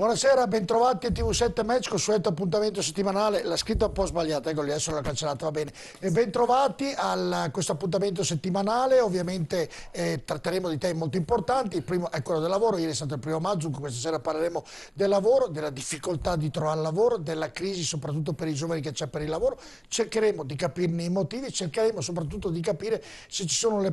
Buonasera, bentrovati a TV7 Match, consueto appuntamento settimanale, l'ha scritto un po' sbagliata, ecco lì adesso l'ho cancellata, va bene. E bentrovati a questo appuntamento settimanale, ovviamente eh, tratteremo di temi molto importanti, il primo è quello del lavoro, ieri è stato il primo maggio, questa sera parleremo del lavoro, della difficoltà di trovare lavoro, della crisi soprattutto per i giovani che c'è per il lavoro, cercheremo di capirne i motivi, cercheremo soprattutto di capire se ci sono le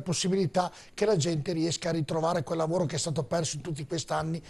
possibilità che la gente riesca a ritrovare quel lavoro che è stato perso in tutti questi anni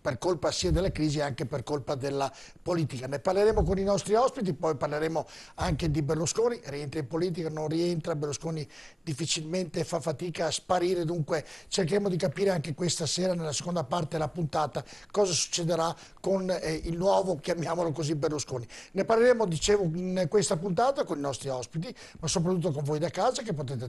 per colpa sia della crisi che anche per colpa della politica. Ne parleremo con i nostri ospiti, poi parleremo anche di Berlusconi, rientra in politica, non rientra, Berlusconi difficilmente fa fatica a sparire, dunque cercheremo di capire anche questa sera nella seconda parte della puntata cosa succederà con eh, il nuovo, chiamiamolo così, Berlusconi. Ne parleremo, dicevo, in questa puntata con i nostri ospiti, ma soprattutto con voi da casa che potete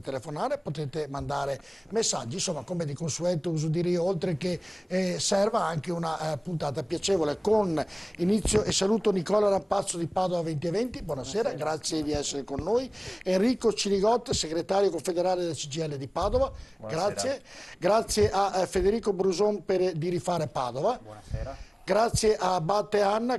telefonare, potete mandare messaggi, insomma come di consueto uso dire io, oltre che eh, serva anche una eh, puntata piacevole con inizio e saluto Nicola Rampazzo di Padova 2020, buonasera, buonasera. grazie di essere con noi, Enrico Cirigot, segretario confederale del CGL di Padova, buonasera. grazie, grazie a eh, Federico Bruson per, di Rifare Padova. Buonasera. Grazie a Batte Anna,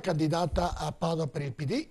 candidata a Padova per il PD.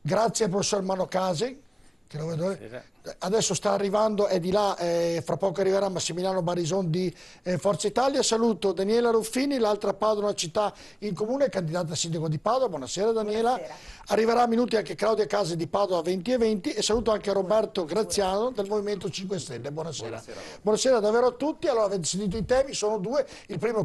Grazie al professor Manocasi, che lo vedo, eh. Adesso sta arrivando, è di là, eh, fra poco arriverà Massimiliano Barison di eh, Forza Italia. Saluto Daniela Ruffini, l'altra Padova, città in comune, candidata a sindaco di Padova. Buonasera Daniela. Buonasera. Arriverà a minuti anche Claudia Case di Padova 20 e 20 e saluto anche Roberto Graziano del Movimento 5 Stelle. Buonasera. Buonasera, Buonasera davvero a tutti. Allora avete sentito i temi, sono due. Il primo è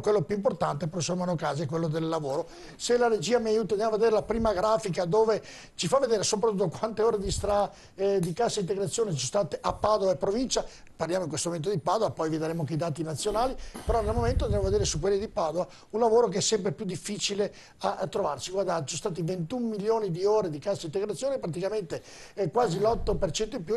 quello più importante, il professor Manocasi, è quello del lavoro. Se la regia mi aiuta andiamo a vedere la prima grafica dove ci fa vedere soprattutto quante ore di, stra, eh, di cassa integrazione ci sono state a Padova e provincia parliamo in questo momento di Padova, poi vi daremo anche i dati nazionali, però nel momento andiamo a vedere su quelli di Padova un lavoro che è sempre più difficile a, a trovarsi. Guardate, ci sono stati 21 milioni di ore di cassa integrazione, praticamente è quasi l'8% in più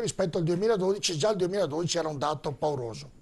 rispetto al 2012, già il 2012 era un dato pauroso.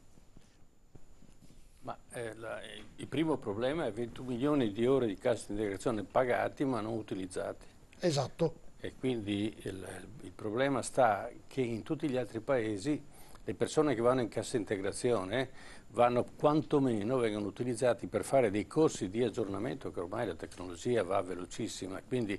Ma, eh, la, il primo problema è 21 milioni di ore di cassa integrazione pagati ma non utilizzati. Esatto. E quindi il, il problema sta che in tutti gli altri paesi le persone che vanno in cassa integrazione vanno quantomeno, vengono utilizzati per fare dei corsi di aggiornamento che ormai la tecnologia va velocissima, quindi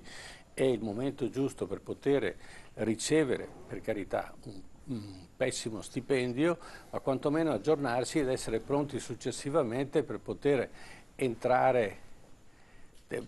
è il momento giusto per poter ricevere, per carità, un, un pessimo stipendio, ma quantomeno aggiornarsi ed essere pronti successivamente per poter entrare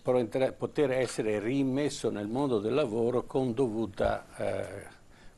poter essere rimesso nel mondo del lavoro con dovuta, eh,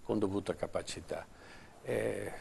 con dovuta capacità eh,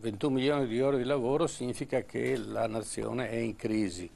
21 milioni di ore di lavoro significa che la nazione è in crisi.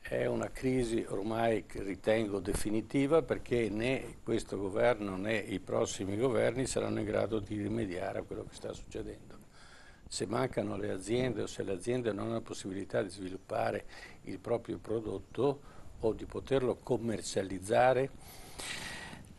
È una crisi ormai che ritengo definitiva perché né questo governo né i prossimi governi saranno in grado di rimediare a quello che sta succedendo. Se mancano le aziende o se le aziende non hanno la possibilità di sviluppare il proprio prodotto o di poterlo commercializzare,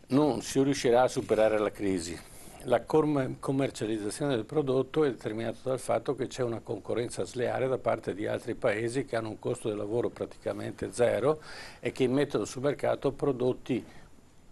non si riuscirà a superare la crisi la commercializzazione del prodotto è determinata dal fatto che c'è una concorrenza sleale da parte di altri paesi che hanno un costo del lavoro praticamente zero e che mettono sul mercato prodotti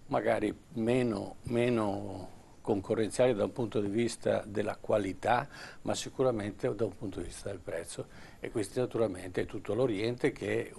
magari meno, meno concorrenziali da un punto di vista della qualità, ma sicuramente da un punto di vista del prezzo. E questo naturalmente è tutto l'Oriente che è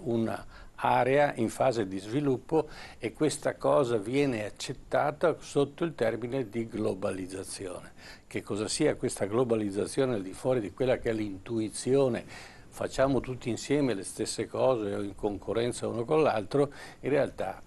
un'area in fase di sviluppo e questa cosa viene accettata sotto il termine di globalizzazione. Che cosa sia questa globalizzazione al di fuori di quella che è l'intuizione facciamo tutti insieme le stesse cose o in concorrenza uno con l'altro, in realtà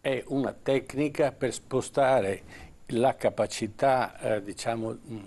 è una tecnica per spostare la capacità eh, diciamo, mh,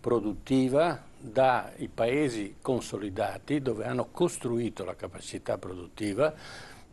produttiva dai paesi consolidati dove hanno costruito la capacità produttiva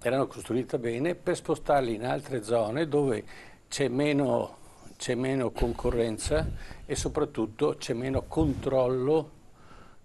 e l'hanno costruita bene per spostarli in altre zone dove c'è meno, meno concorrenza e soprattutto c'è meno controllo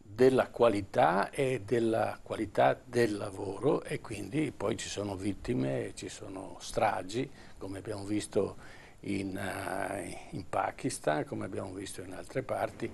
della qualità e della qualità del lavoro e quindi poi ci sono vittime, ci sono stragi come abbiamo visto in, uh, in Pakistan, come abbiamo visto in altre parti.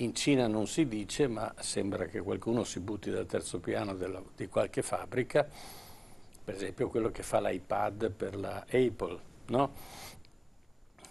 In Cina non si dice, ma sembra che qualcuno si butti dal terzo piano della, di qualche fabbrica, per esempio quello che fa l'iPad per la Apple, no?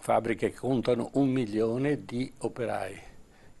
fabbriche che contano un milione di operai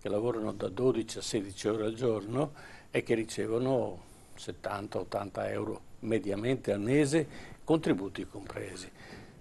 che lavorano da 12 a 16 ore al giorno e che ricevono 70-80 euro mediamente al mese, contributi compresi.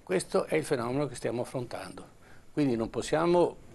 Questo è il fenomeno che stiamo affrontando. Quindi non possiamo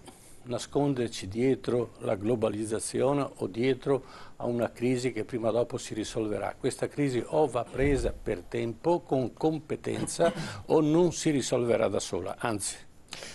nasconderci dietro la globalizzazione o dietro a una crisi che prima o dopo si risolverà. Questa crisi o va presa per tempo, con competenza, o non si risolverà da sola, anzi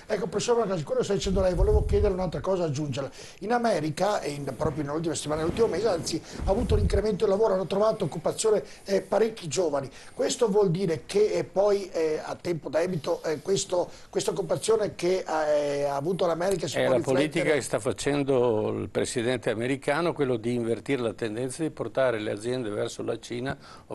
Ecco, professor Marcasi, quello sta dicendo lei, volevo chiedere un'altra cosa, aggiungerla. In America, in, proprio nell'ultima settimana, nell'ultimo mese, anzi, ha avuto un incremento di lavoro, hanno trovato occupazione eh, parecchi giovani. Questo vuol dire che eh, poi eh, a tempo debito eh, questo, questa occupazione che eh, ha avuto l'America si È può la riflettere... politica che sta facendo il presidente americano, quello di invertire la tendenza di portare le aziende verso la Cina o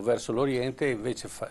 verso l'Oriente e invece fa,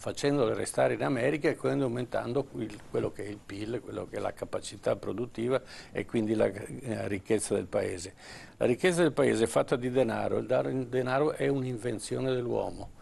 facendole restare in America e quindi aumentando il, quello che è il PIL, quello che è la capacità produttiva e quindi la, la eh, ricchezza del paese. La ricchezza del paese è fatta di denaro, il denaro è un'invenzione dell'uomo,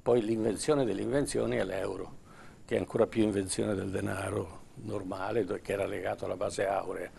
poi l'invenzione delle invenzioni è l'euro, che è ancora più invenzione del denaro normale, che era legato alla base aurea.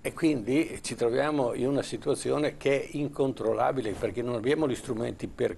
E quindi ci troviamo in una situazione che è incontrollabile perché non abbiamo gli strumenti per,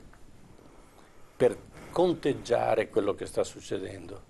per conteggiare quello che sta succedendo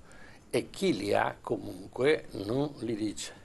e chi li ha comunque non li dice.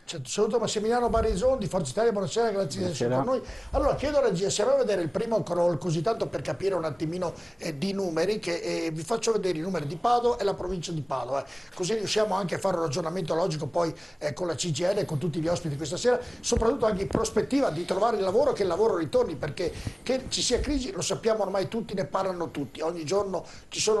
Certo, saluto Massimiliano Barizon di Forza Italia, buonasera, grazie di essere con noi. Allora chiedo alla regia se va a vedere il primo crawl così tanto per capire un attimino eh, di numeri, che eh, vi faccio vedere i numeri di Padova e la provincia di Padova, eh. così riusciamo anche a fare un ragionamento logico poi eh, con la CGL e con tutti gli ospiti questa sera, soprattutto anche in prospettiva di trovare il lavoro, che il lavoro ritorni, perché che ci sia crisi lo sappiamo ormai tutti, ne parlano tutti, ogni giorno ci sono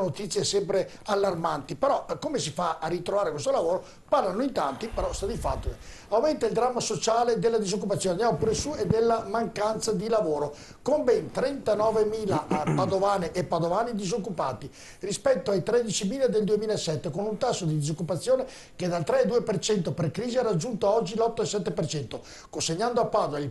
notizie sempre allarmanti, però eh, come si fa a ritrovare questo lavoro? Parlano in tanti, però sta di fatto aumenta il dramma sociale della disoccupazione, andiamo pure su, e della mancanza di lavoro, con ben 39.000 padovane e padovani disoccupati rispetto ai 13.000 del 2007, con un tasso di disoccupazione che dal 3,2% per crisi ha raggiunto oggi l'8,7%, consegnando a Padova il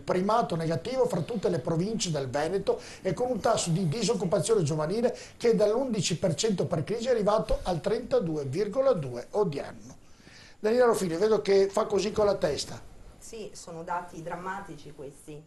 primato negativo fra tutte le province del Veneto e con un tasso di disoccupazione giovanile che dall'11% per crisi è arrivato al 32,2% odierno. Daniela Rofini, vedo che fa così con la testa. Sì, sono dati drammatici questi.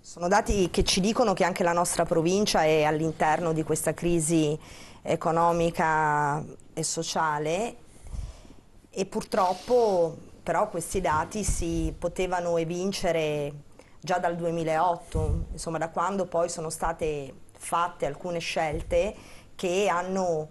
Sono dati che ci dicono che anche la nostra provincia è all'interno di questa crisi economica e sociale e purtroppo però questi dati si potevano evincere già dal 2008, insomma da quando poi sono state fatte alcune scelte che hanno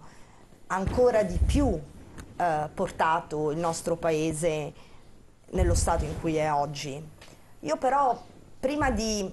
ancora di più eh, portato il nostro paese nello stato in cui è oggi. Io però, prima di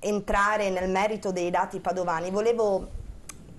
entrare nel merito dei dati padovani, volevo,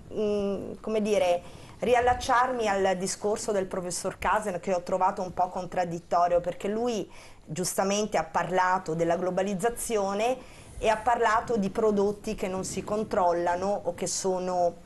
mh, mm, come dire, riallacciarmi al discorso del professor Casen che ho trovato un po' contraddittorio perché lui giustamente ha parlato della globalizzazione e ha parlato di prodotti che non si controllano o che sono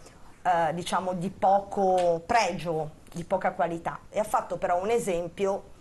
eh, diciamo di poco pregio di poca qualità e ha fatto però un esempio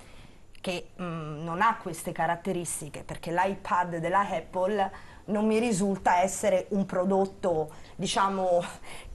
che mh, mm, non ha queste caratteristiche perché l'iPad della Apple non mi risulta essere un prodotto diciamo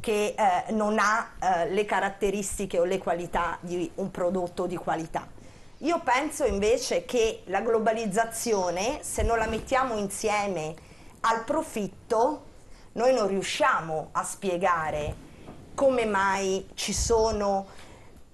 che eh, non ha eh, le caratteristiche o le qualità di un prodotto di qualità. Io penso invece che la globalizzazione, se non la mettiamo insieme al profitto, noi non riusciamo a spiegare come mai ci sono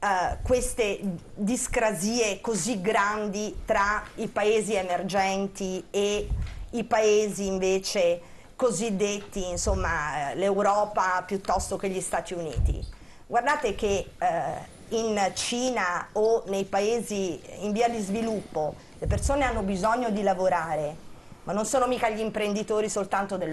uh, queste discrasie così grandi tra i paesi emergenti e i paesi invece cosiddetti, insomma, l'Europa piuttosto che gli Stati Uniti. Guardate che uh, in Cina o nei paesi in via di sviluppo le persone hanno bisogno di lavorare, ma non sono mica gli imprenditori soltanto del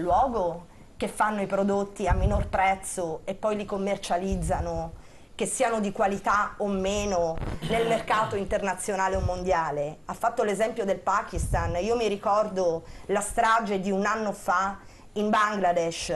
luogo che fanno i prodotti a minor prezzo e poi li commercializzano che siano di qualità o meno nel mercato internazionale o mondiale. Ha fatto l'esempio del Pakistan, io mi ricordo la strage di un anno fa in Bangladesh,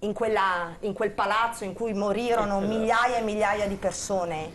in, quella, in quel palazzo in cui morirono migliaia e migliaia di persone.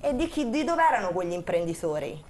E di, chi, di dove erano quegli imprenditori?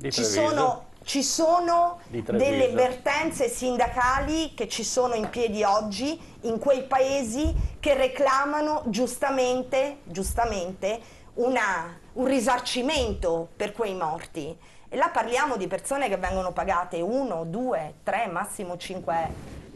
Ci sono, ci sono delle vertenze sindacali che ci sono in piedi oggi in quei paesi che reclamano giustamente, giustamente una, un risarcimento per quei morti. E là parliamo di persone che vengono pagate 1, 2, 3, massimo 5,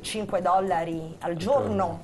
5 dollari al giorno.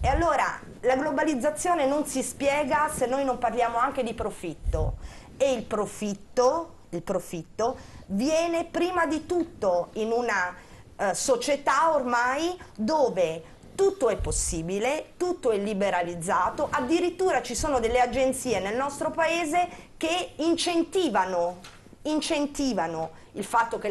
E allora la globalizzazione non si spiega se noi non parliamo anche di profitto e il profitto, il profitto viene prima di tutto in una eh, società ormai dove tutto è possibile, tutto è liberalizzato, addirittura ci sono delle agenzie nel nostro paese che incentivano, incentivano il fatto che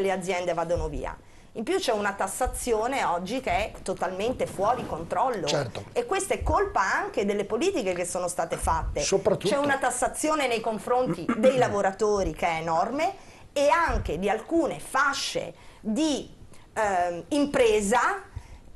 le aziende vadano via. In più c'è una tassazione oggi che è totalmente fuori controllo certo. e questa è colpa anche delle politiche che sono state fatte. C'è una tassazione nei confronti dei lavoratori che è enorme e anche di alcune fasce di eh, impresa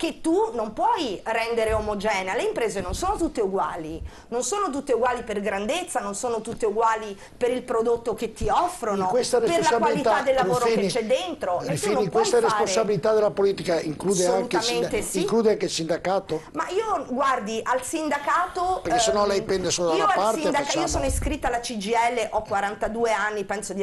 che tu non puoi rendere omogenea. Le imprese non sono tutte uguali, non sono tutte uguali per grandezza, non sono tutte uguali per il prodotto che ti offrono, per la qualità del lavoro Rufini, che c'è dentro. Rufini, questa responsabilità della politica include anche, sì. include anche, il sindacato? Ma io, guardi, al sindacato... Perché se no lei ehm, pende solo da una parte. Io sono iscritta alla CGL, ho 42 anni, penso di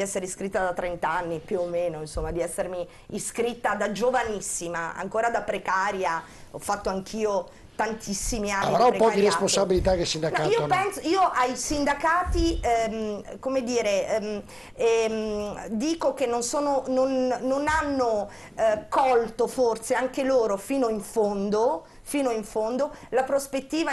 essere iscritta da 30 anni più o meno, insomma, di essermi iscritta da giovanissima, ancora da precaria Italia, ho fatto anch'io tantissimi anni avrà un po' di responsabilità che il sindacato no, io, penso, io ai sindacati ehm, come dire ehm, ehm, dico che non, sono, non, non hanno eh, colto forse anche loro fino in fondo fino in fondo la prospettiva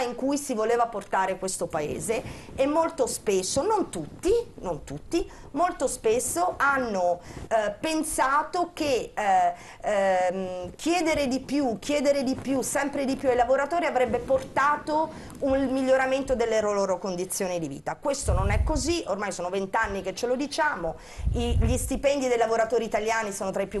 in cui si voleva portare questo paese e molto spesso, non tutti, non tutti molto spesso hanno eh, pensato che eh, ehm, chiedere di più, chiedere di più, sempre di più ai lavoratori avrebbe portato un miglioramento delle loro condizioni di vita. Questo non è così, ormai sono vent'anni che ce lo diciamo, I, gli stipendi dei lavoratori italiani sono tra i più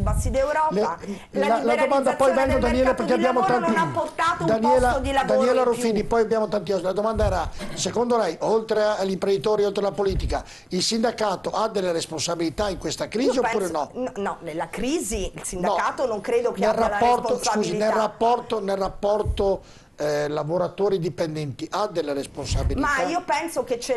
bassi d'Europa, la, la, la domanda poi vengo Daniele perché abbiamo tanti... non ha portato Daniela, un posto di lavoro Daniela Ruffini, poi abbiamo tanti La domanda era, secondo lei, oltre agli imprenditori, oltre alla politica, il sindacato ha delle responsabilità in questa crisi Io oppure penso, no? no? nella crisi il sindacato no. non credo che nel abbia rapporto, la responsabilità. Scusi, nel rapporto, nel rapporto eh, lavoratori dipendenti ha delle responsabilità? Ma io penso che ce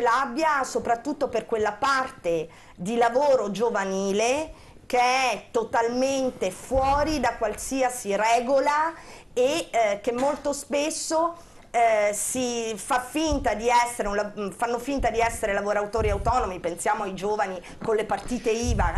l'abbia soprattutto per quella parte di lavoro giovanile che è totalmente fuori da qualsiasi regola e eh, che molto spesso eh, si fa finta di essere un, fanno finta di essere lavoratori autonomi, pensiamo ai giovani con le partite IVA,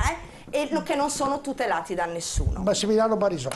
eh, e che non sono tutelati da nessuno. Massimiliano Barisò.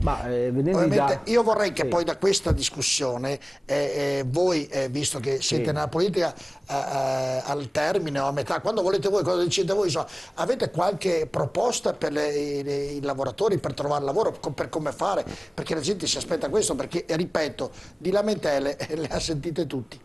Ma, eh, da... Io vorrei che sì. poi da questa discussione eh, eh, voi, eh, visto che siete sì. nella politica eh, eh, al termine o a metà, quando volete voi, cosa decidete voi, so, avete qualche proposta per le, i, i, lavoratori per trovare lavoro, per come fare? Perché la gente si aspetta questo, perché ripeto, di lamentele le ha sentite tutti.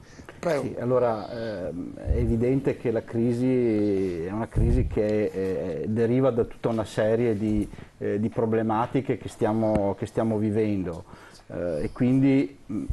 Sì, allora ehm, è evidente che la crisi è una crisi che eh, deriva da tutta una serie di, eh, di problematiche che stiamo, che stiamo vivendo eh, e quindi mh,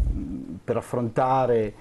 per affrontare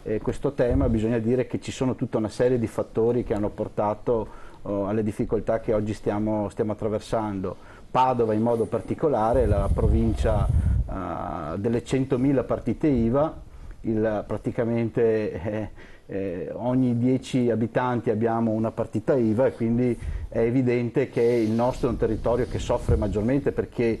questo tema bisogna dire che ci sono tutta una serie di fattori che hanno portato oh, alle difficoltà che oggi stiamo, stiamo, attraversando. Padova in modo particolare, la provincia uh, delle 100.000 partite IVA, il, praticamente eh, eh, ogni 10 abitanti abbiamo una partita IVA e quindi è evidente che il nostro è un territorio che soffre maggiormente perché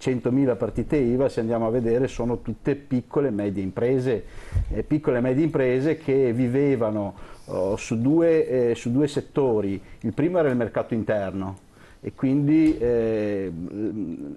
100.000 partite IVA, se andiamo a vedere, sono tutte piccole e medie imprese, eh, piccole e medie imprese che vivevano oh, su, due, eh, su, due, settori. Il primo era il mercato interno e quindi eh,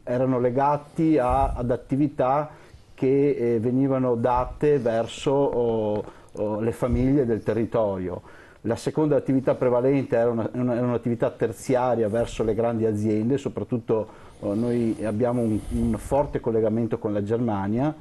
erano legati a, ad attività che eh, venivano date verso oh, oh, le famiglie del territorio. La seconda attività prevalente era, un'attività terziaria verso le grandi aziende, soprattutto oh, noi abbiamo un, un, forte collegamento con la Germania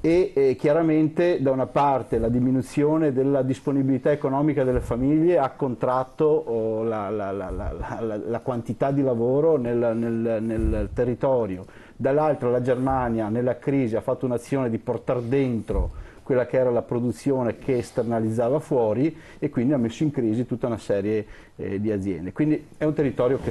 e eh, chiaramente da una parte la diminuzione della disponibilità economica delle famiglie ha contratto oh, la, la, la, la, quantità di lavoro nel, nel, nel territorio dall'altra la Germania nella crisi ha fatto un'azione di portare dentro quella che era la produzione che esternalizzava fuori e quindi ha messo in crisi tutta una serie eh, di aziende. Quindi è un territorio che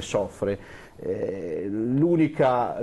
soffre. Eh, l'unica,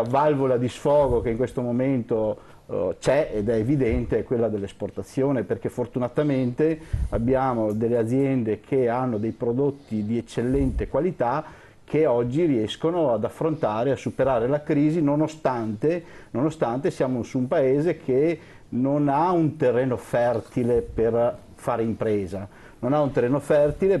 valvola di sfogo che in questo momento uh, c'è ed è evidente è quella dell'esportazione perché fortunatamente abbiamo delle aziende che hanno dei prodotti di eccellente qualità che oggi riescono ad affrontare, a superare la crisi nonostante, nonostante siamo su un paese che non ha un terreno fertile per fare impresa, non ha un terreno fertile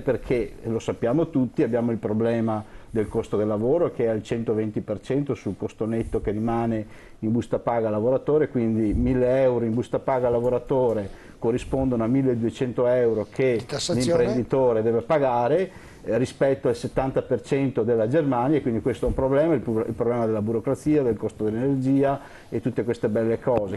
perché, lo sappiamo tutti, abbiamo il problema del costo del lavoro che è al 120% sul costo netto che rimane in busta paga lavoratore, quindi 1000 euro in busta paga lavoratore corrispondono a 1200 euro che l'imprenditore deve pagare rispetto al 70% della Germania e quindi questo è un problema, il, il problema della burocrazia, del costo dell'energia e tutte queste belle cose.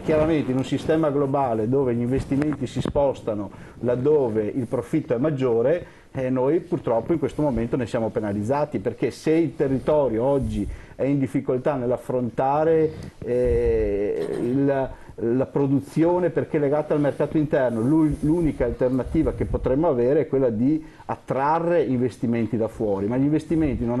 Chiaramente in un sistema globale dove gli investimenti si spostano laddove il profitto è maggiore, eh, noi purtroppo in questo momento ne siamo penalizzati perché se il territorio oggi è in difficoltà nell'affrontare eh, il la produzione perché legata al mercato interno, l'unica alternativa che potremmo avere è quella di attrarre investimenti da fuori, ma gli investimenti non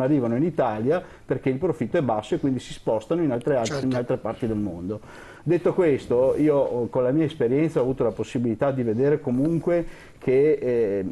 arrivano in Italia perché il profitto è basso e quindi si spostano in altre, certo. in altre parti del mondo. Detto questo, io con la mia esperienza ho avuto la possibilità di vedere comunque che eh,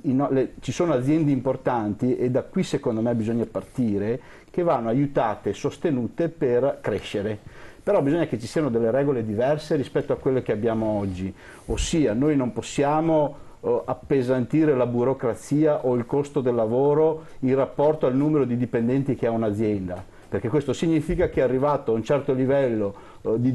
no, le, ci sono aziende importanti e da qui secondo me bisogna partire che vanno aiutate e sostenute per crescere però bisogna che ci siano delle regole diverse rispetto a quelle che abbiamo oggi, ossia noi non possiamo eh, appesantire la burocrazia o il costo del lavoro in rapporto al numero di dipendenti che ha un'azienda, perché questo significa che arrivato a un certo livello eh, di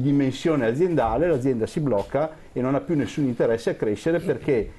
dimensione aziendale l'azienda si blocca e non ha più nessun interesse a crescere perché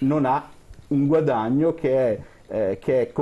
non ha un guadagno che è eh, che è,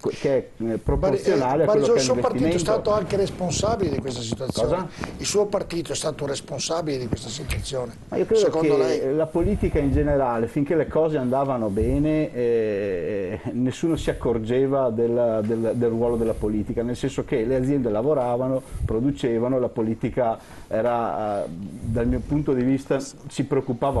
che è eh, proporzionale ma, a quello che è il suo partito è stato anche responsabile di questa situazione? Cosa? Il suo partito è stato responsabile di questa situazione? Ma io credo Secondo che lei? la politica in generale, finché le cose andavano bene, eh, nessuno si accorgeva del, del, del, ruolo della politica, nel senso che le aziende lavoravano, producevano, la politica era, eh, dal mio punto di vista, si preoccupava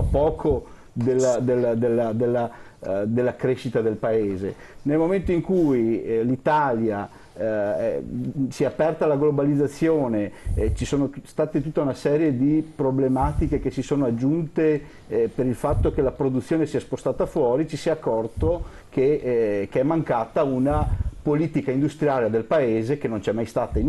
poco della, della, della, della eh, della crescita del paese. Nel momento in cui eh, l'Italia eh, si è aperta la globalizzazione, eh, ci sono state tutta una serie di problematiche che si sono aggiunte eh, per il fatto che la produzione si è spostata fuori, ci si è accorto che, che è mancata una politica industriale del paese che non c'è mai stata in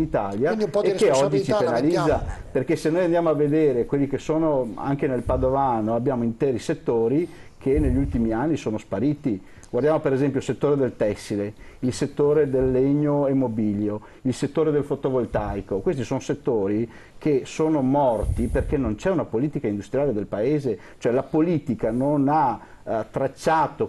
Italia e che oggi ci penalizza perché se noi andiamo a vedere quelli che sono anche nel Padovano abbiamo interi settori che negli ultimi anni sono spariti. Guardiamo per esempio il settore del tessile, il settore del legno e mobilio, il settore del fotovoltaico. Questi sono settori che sono morti perché non c'è una politica industriale del paese, cioè la politica non ha uh, tracciato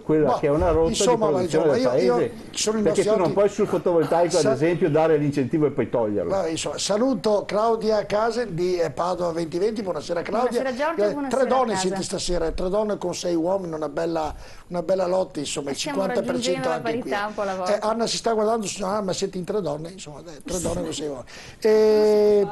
quella no, che è una rotta insomma, di produzione del io, paese, io perché tu non puoi sul fotovoltaico ad esempio dare l'incentivo e poi toglierlo. Vabbè, insomma, saluto Claudia Casen di eh, Padova 2020, buonasera Claudia. Buonasera Giorgio, eh, buonasera Tre donne siete stasera, tre donne con sei uomini, una bella, una bella lotta, insomma, il 50% anche qui. Eh, Anna si sta guardando, ah, ma siete in tre donne, insomma, tre donne con sei uomini. E,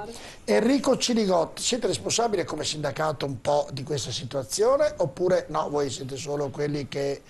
Enrico Cinigotti, siete responsabili come sindacato un po' di questa situazione oppure no, voi siete solo quelli che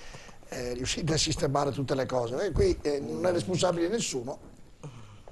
eh, riuscite a sistemare tutte le cose? Eh, qui eh, non è responsabile nessuno.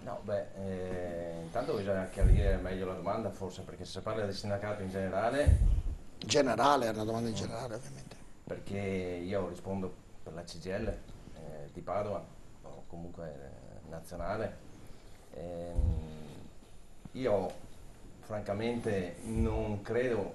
No, beh, eh, intanto bisogna chiarire meglio la domanda forse perché se parla del sindacato in generale... Generale, è una domanda in generale ovviamente. Perché io rispondo per la CGL eh, di Padova o comunque eh, nazionale. Ehm, io francamente non credo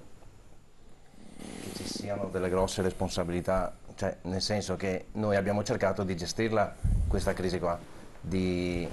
che ci siano delle grosse responsabilità, cioè nel senso che noi abbiamo cercato di gestirla questa crisi qua, di,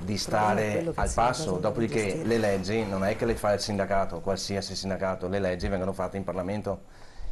di stare al passo, dopodiché le leggi non è che le fa il sindacato, qualsiasi sindacato, le leggi vengono fatte in Parlamento,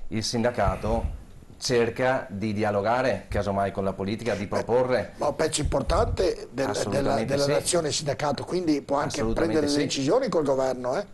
il sindacato cerca di dialogare casomai con la politica, di proporre. Ma un pezzo importante del, della, della sì. nazione sindacato, quindi può anche prendere sì. decisioni col governo. Eh?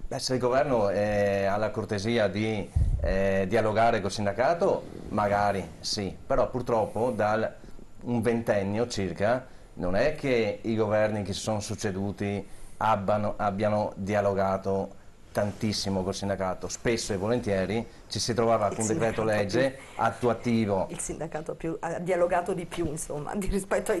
Beh, se il governo ha la cortesia di eh, dialogare col sindacato, magari sì, però purtroppo da un ventennio circa non è che i governi che si sono succeduti abbiano, abbiano dialogato tantissimo col sindacato, spesso e volentieri ci si trovava con un decreto legge più, attuativo. Il sindacato più, ha dialogato di più insomma, di rispetto ai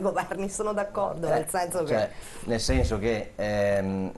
governi, sono d'accordo, eh, nel senso che... Cioè, nel senso che ehm,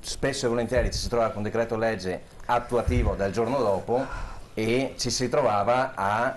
spesso e volentieri ci si trovava con un decreto legge attuativo dal giorno dopo e ci si trovava a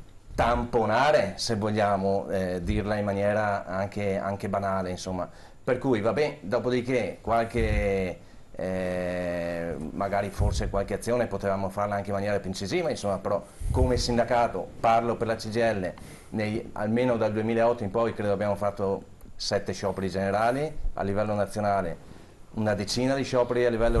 tamponare, se vogliamo eh, dirla in maniera anche, anche banale, insomma. Per cui, vabbè, dopodiché qualche eh, magari forse qualche azione potevamo farla anche in maniera più incisiva, insomma, però come sindacato, parlo per la CGL, nei, almeno dal 2008 in poi credo abbiamo fatto sette scioperi generali a livello nazionale, una decina di scioperi a livello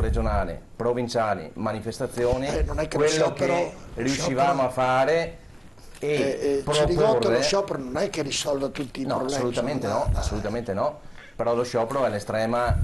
regionale, provinciali, manifestazioni, Eh, non è che lo quello sciopero- che riuscivamo sciopero- a fare e Eh, eh, proporre... lo sciopero non è che risolva tutti i No, problemi. assolutamente insomma, no, assolutamente no, però lo sciopero è l'estrema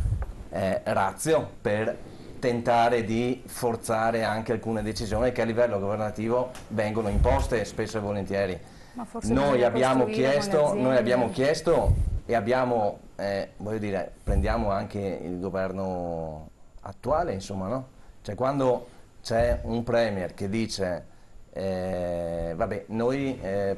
eh, razio per tentare di forzare anche alcune decisioni che a livello governativo vengono imposte spesso e volentieri. Ma forse Noi abbiamo, chiesto, noi abbiamo chiesto e abbiamo, eh, voglio dire, prendiamo anche il governo attuale, insomma, no? Cioè quando c'è un premier che dice eh, vabbè, noi eh,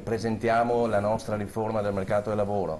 presentiamo la nostra riforma del mercato del lavoro,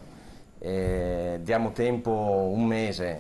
eh, diamo tempo un mese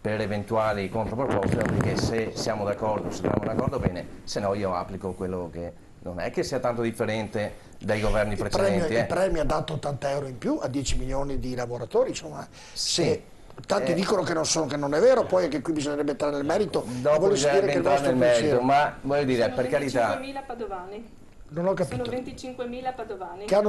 per eventuali controproposte, perché se siamo d'accordo, se siamo d'accordo bene, se no io applico quello che non è che sia tanto differente dai governi Il premio, precedenti. il eh. premio ha dato 80 euro in più a 10 milioni di lavoratori, insomma, Sì. se tanti Eh. dicono che non, sono, che non è vero, poi anche qui bisognerebbe entrare nel merito, Dopo voglio bisognerebbe sentire che il entrare vostro nel merito, pensiero. ma voglio dire, Sono per carità, 25.000 padovani. Non ho Sono capito. 25.000 padovani. Che hanno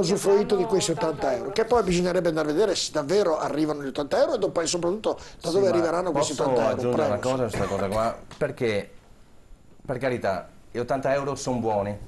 usufruito di questi 80 euro, che poi bisognerebbe andare a vedere se davvero arrivano gli 80 euro e dopo e soprattutto da Sì, dove arriveranno questi posso 80 euro. aggiungere una cosa a questa cosa qua? Perché, per carità, gli 80 euro sono buoni,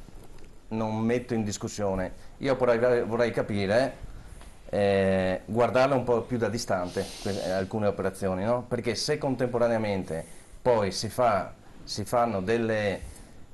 non metto in discussione. Io vorrei, vorrei capire, eh, guardarle un po' più da distante alcune operazioni, no? Perché se contemporaneamente poi si, fa, si fanno delle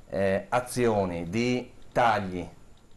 eh, azioni di tagli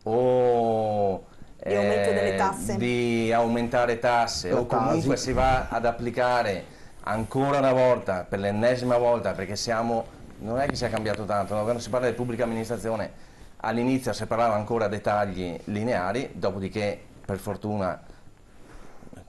o Di eh, di aumentare tasse O o comunque tasi. si va ad applicare ancora una volta, per l'ennesima volta, perché siamo, non è che sia cambiato tanto, no? quando si parla di pubblica amministrazione all'inizio si parlava ancora dei tagli lineari, dopodiché per fortuna,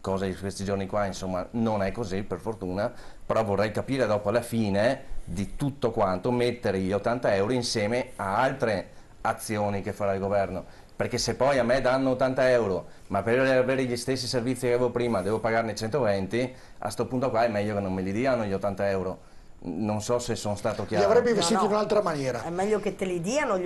cosa di questi giorni qua, insomma non è così per fortuna, però vorrei capire dopo alla fine di tutto quanto mettere gli 80 euro insieme a altre azioni che farà il governo. Perché se poi a me danno 80 euro, ma per avere gli stessi servizi che avevo prima devo pagarne 120, a questo punto qua è meglio che non me li diano gli 80 euro. Non so se sono stato Li chiaro. avrebbe investiti no. in un'altra maniera. È meglio che te li diano gli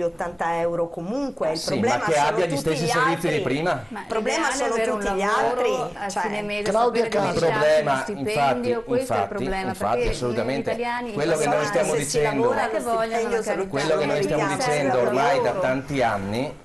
80 euro comunque, il Sì, problema ma che sono abbia gli stessi gli servizi di prima. Ma Il problema sono tutti gli altri, cioè- Claudia Castro. Il problema, infatti, questo è il infatti, problema, infatti, assolutamente, gli italiani quello che noi stiamo dicendo- vogliono. Quello che noi stiamo dicendo ormai da tanti anni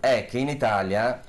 è che in Italia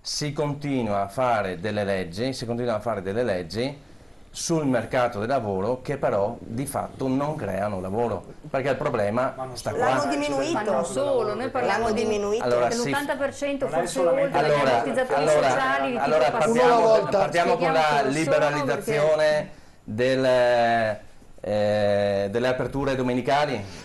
si continua a fare delle leggi, si continua a fare delle leggi sul mercato del lavoro che però di fatto non creano lavoro, perché il problema sta L'hanno qua. diminuito. Ma non solo, noi parliamo L'hanno di diminuito. Allora, sì. dell'80% Non è forse oltre, Allora, allora, sociali allora partiamo, partiamo con la liberalizzazione del, eh, delle aperture domenicali.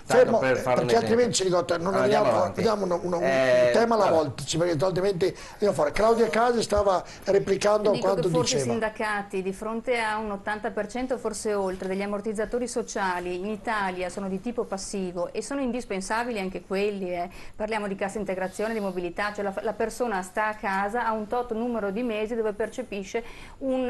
Fermo, per eh, un perché altrimenti ci ricorda, non Andiamo arriviamo, avanti. vediamo uno- un Eh, tema alla volta, ci perché altrimenti andiamo fare. Claudia Casi stava replicando a Dico quanto che forse i diceva. sindacati di fronte a un 80% forse oltre degli ammortizzatori sociali in Italia sono di tipo passivo e sono indispensabili anche quelli, eh. parliamo di cassa integrazione, di mobilità, cioè la, la persona sta a casa, ha un tot numero di mesi dove percepisce un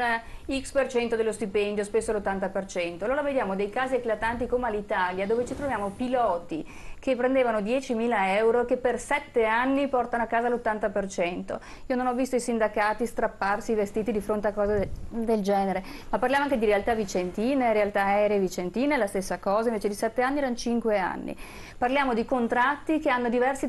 eh, x per cento dello stipendio, spesso l'80%. Allora vediamo dei casi eclatanti come all'Italia dove ci troviamo piloti che prendevano 10.000 euro che per sette anni portano a casa l'80%. Io non ho visto i sindacati strapparsi i vestiti di fronte a cose de- del genere, ma parliamo anche di realtà vicentine, realtà aeree vicentine, la stessa cosa, invece di sette anni erano cinque anni. Parliamo di contratti che hanno diversi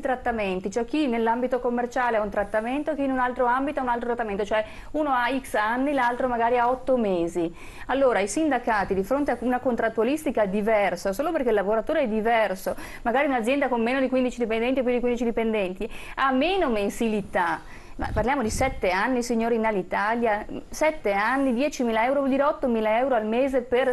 trattamenti, cioè chi nell'ambito commerciale ha un trattamento, chi in un altro ambito ha un altro trattamento, cioè uno ha X anni, l'altro magari ha 8 mesi. Allora i sindacati di fronte a una contrattualistica diversa, solo perché il lavoratore è diverso, magari un'azienda con meno di 15 dipendenti o più di 15 dipendenti ha meno mensilità. Ma parliamo di 7 anni, signori, in Alitalia, 7 anni, 10.000 euro vuol dire 8.000 euro al mese per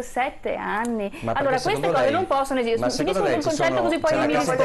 7 anni. Allora queste cose lei- non possono esistere. Finisco sul concetto sono- così poi mi risponde.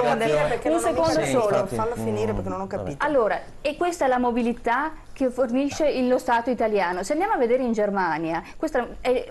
Un secondo. Sì, solo. infatti. Fallo finire Mm, perché non ho vabbè. capito. Allora, e questa è la mobilità che fornisce lo Stato italiano. Se andiamo a vedere in Germania, questo è,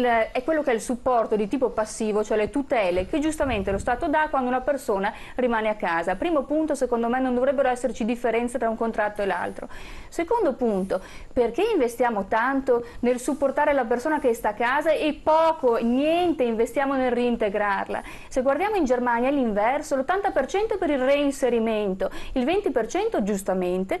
è, quello che è il supporto di tipo passivo, cioè le tutele che giustamente lo Stato dà quando una persona rimane a casa. Primo punto, secondo me non dovrebbero esserci differenze tra un contratto e l'altro. Secondo punto, perché investiamo tanto nel supportare la persona che sta a casa e poco, niente investiamo nel reintegrarla? Se guardiamo in Germania è l'inverso, l'80% per il reinserimento, il 20% giustamente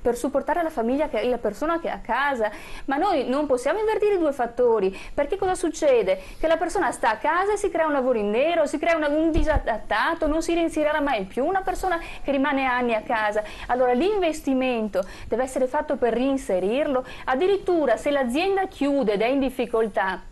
per supportare la famiglia che la persona che è a casa, ma noi non possiamo invertire i due fattori, perché cosa succede? Che la persona sta a casa e si crea un lavoro in nero, si crea una, un disadattato, non si reinserirà mai più una persona che rimane anni a casa. Allora l'investimento deve essere fatto per reinserirlo, addirittura se l'azienda chiude ed è in difficoltà,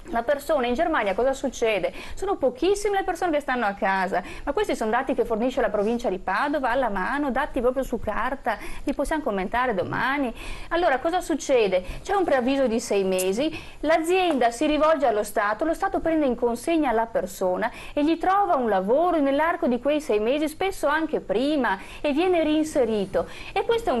la persona in Germania cosa succede? Sono pochissime le persone che stanno a casa, ma questi sono dati che fornisce la provincia di Padova alla mano, dati proprio su carta, li possiamo commentare domani. Allora cosa succede? C'è un preavviso di sei mesi, l'azienda si rivolge allo Stato, lo Stato prende in consegna la persona e gli trova un lavoro nell'arco di quei sei mesi, spesso anche prima, e viene reinserito. E questo è un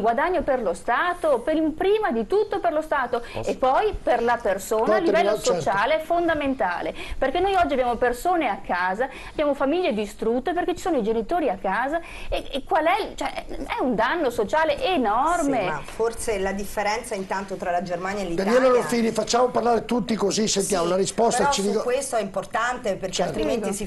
guadagno per lo Stato, per, prima di tutto per lo Stato Posso? e poi per la persona a livello certo. sociale è fondamentale, perché noi oggi abbiamo persone a casa, abbiamo famiglie distrutte perché ci sono i genitori a casa e, e qual è, cioè, è un danno sociale enorme. Sì, ma forse la differenza intanto tra la Germania e l'Italia... Daniele Ruffini, facciamo parlare tutti così sentiamo sì, la risposta. Però ci su dico... questo è importante perché certo. altrimenti si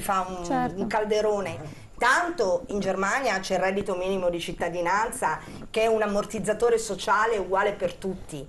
fa un, certo. un calderone. Tanto in Germania c'è il reddito minimo di cittadinanza che è un ammortizzatore sociale uguale per tutti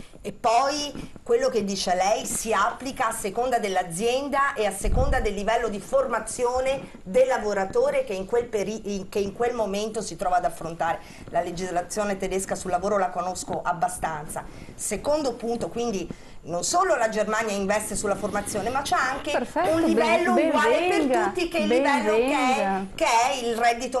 e poi quello che dice lei si applica a seconda dell'azienda e a seconda del livello di formazione del lavoratore che in, che in, quel momento si trova ad affrontare. La legislazione tedesca sul lavoro la conosco abbastanza. Secondo punto, quindi non solo la Germania investe sulla formazione, ma c'è anche Perfetto, un livello ben, uguale venga, per tutti che è il livello che è, che è, il reddito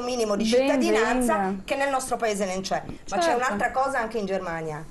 minimo di cittadinanza che nel nostro paese non c'è. Ma certo. c'è un'altra cosa anche in Germania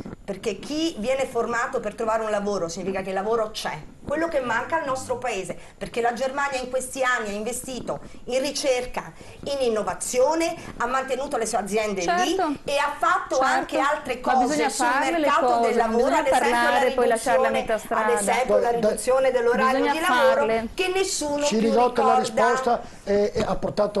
perché chi viene formato per trovare un lavoro significa che il lavoro c'è. Quello che manca al nostro paese, perché la Germania in questi anni ha investito in ricerca, in innovazione, ha mantenuto le sue aziende certo. lì e ha fatto certo. anche altre cose sul mercato del lavoro, ad esempio parlare, la riduzione, ad esempio la riduzione dell'orario di lavoro che nessuno Ci più ricorda la risposta eh, ha portato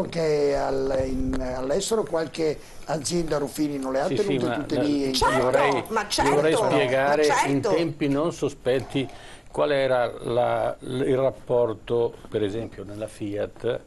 anche all'estero qualche azienda Ruffini non le ha sì, tenute sì, tutte lì certo, vorrei, certo, vorrei spiegare certo. in tempi non sospetti qual era la, il rapporto per esempio nella Fiat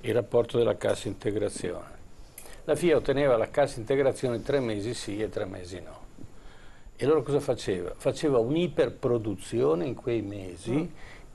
il rapporto della cassa integrazione la Fiat otteneva la cassa integrazione tre mesi sì e tre mesi no e allora cosa faceva? faceva un'iperproduzione in quei mesi mm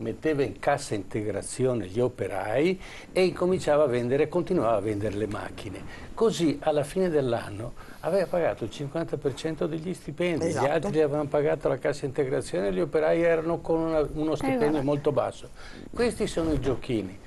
metteva in cassa integrazione gli operai e incominciava a vendere, continuava a vendere le macchine. Così alla fine dell'anno aveva pagato il 50% degli stipendi, esatto. gli altri avevano pagato la cassa integrazione e gli operai erano con una, uno stipendio eh, molto basso. Questi sono i giochini.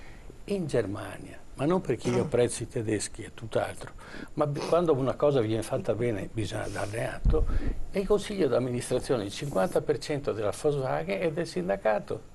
In Germania, ma non perché io apprezzo i tedeschi, è tutt'altro, ma quando una cosa viene fatta bene bisogna darne atto, e il consiglio d'amministrazione il 50% della Volkswagen è del sindacato.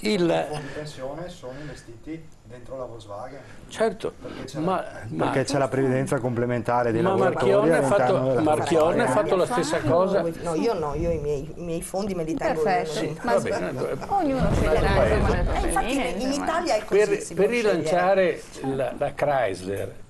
Il... I fondi pensione sono investiti dentro la Volkswagen. Certo, perché c'è ma, la, ma, la previdenza complementare dei ma lavoratori Marchione ha fatto, Marchione ha fatto la stessa cosa. No, io no, io i miei, i miei fondi me li tengo Perfetto, ma bene, ognuno sceglierà. Eh, infatti in Italia è così. Per, per rilanciare la, la Chrysler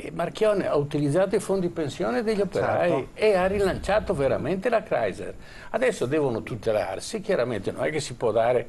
e Marchione ha utilizzato i fondi pensione degli operai certo. e ha rilanciato veramente la Chrysler. Adesso devono tutelarsi, chiaramente non è che si può dare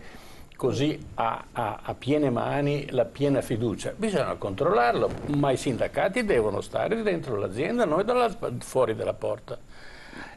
così a, a, a, piene mani la piena fiducia. Bisogna controllarlo, ma i sindacati devono stare dentro l'azienda, noi dalla, fuori dalla porta.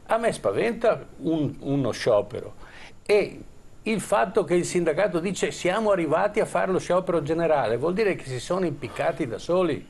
A me spaventa un, uno sciopero e il fatto che il sindacato dice siamo arrivati a fare lo sciopero generale vuol dire che si sono impiccati da soli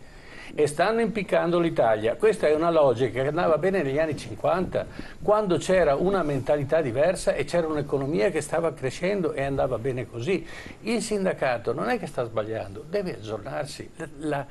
e stanno impiccando l'Italia. Questa è una logica che andava bene negli anni 50, quando c'era una mentalità diversa e c'era un'economia che stava crescendo e andava bene così. Il sindacato non è che sta sbagliando, deve aggiornarsi. La,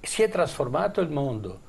si è trasformato il mondo.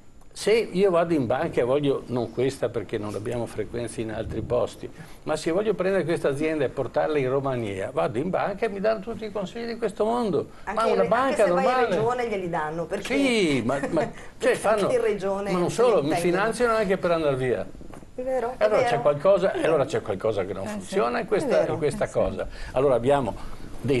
Se io vado in banca e voglio, non questa perché non abbiamo frequenze in altri posti, ma se voglio prendere questa azienda e portarla in Romania, vado in banca e mi danno tutti i consigli di questo mondo. Anche, ma una banca anche se normale. vai in regione glieli danno. Perché, Sì, ma, ma, cioè fanno, in regione ma non solo, mi finanziano anche per andare via. È vero, allora c'è qualcosa, e allora c'è qualcosa che non funziona in questa, È vero. in questa cosa. Allora abbiamo dei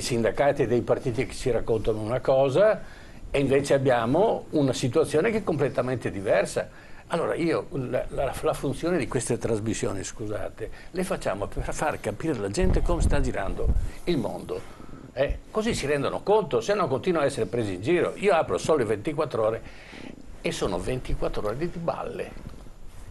sindacati e dei partiti che ci raccontano una cosa e invece abbiamo una situazione che è completamente diversa. Allora io la, la- la funzione di queste trasmissioni, scusate, le facciamo per far capire alla gente come sta girando il mondo. eh? Così si rendono conto, se no continuano a essere presi in giro. Io apro solo 24 ore e sono 24 ore di balle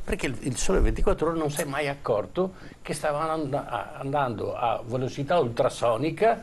perché il, il Sole 24 Ore non si è mai accorto che stava and- andando a velocità ultrasonica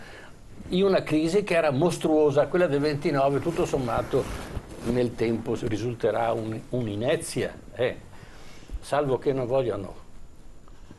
in una crisi che era mostruosa, quella del 29, tutto sommato nel tempo risulterà un- un'inezia, eh. salvo che non vogliano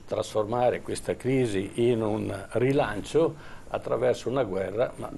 trasformare questa crisi in un rilancio attraverso una guerra, ma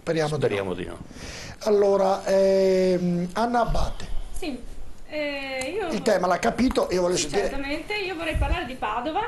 Speriamo, di no. speriamo di no. Allora, ehm, Anna Abate, Sì, eh, io... il tema l'ha capito e voglio Sì, sentire... certamente, io vorrei parlare di Padova,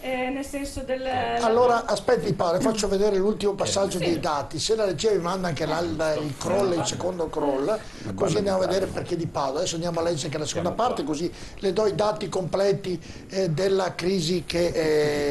eh, nel senso del... Allora, aspetti Paolo, faccio vedere l'ultimo passaggio Sì. dei dati. Se la regia mi manda anche la- la- il crawl, il secondo crawl, così andiamo a vedere perché di Padova. Adesso andiamo a leggere anche la seconda parte, così le do i dati completi eh, della crisi che,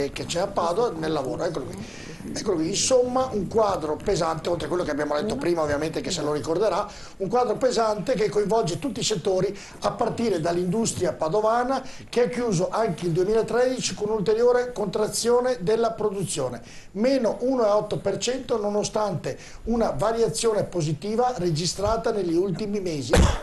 eh, che c'è a Padova nel lavoro. Eccolo qui. Eccolo qui. Insomma, un quadro pesante, oltre a quello che abbiamo letto prima, ovviamente che se lo ricorderà, un quadro pesante che coinvolge tutti i settori a partire dall'industria padovana che ha chiuso anche il 2013 con un'ulteriore contrazione della produzione, meno 1,8% nonostante una variazione positiva registrata negli ultimi mesi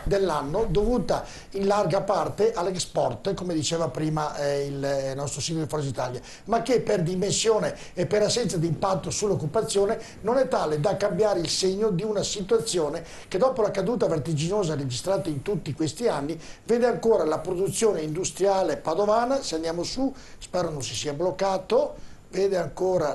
dell'anno dovuta in larga parte all'export, come diceva prima eh, il eh, nostro sindaco di Forza Italia, ma che per dimensione e per assenza di impatto sull'occupazione non è tale da cambiare il segno di una situazione che dopo la caduta vertiginosa registrata in tutti questi anni vede ancora la produzione industriale padovana, se andiamo su, spero non si sia bloccato, vede ancora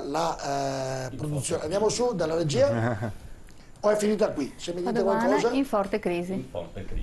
la eh, produzione, andiamo su dalla regia o è finita qui? Se mi dite Padovana qualcosa? in forte crisi.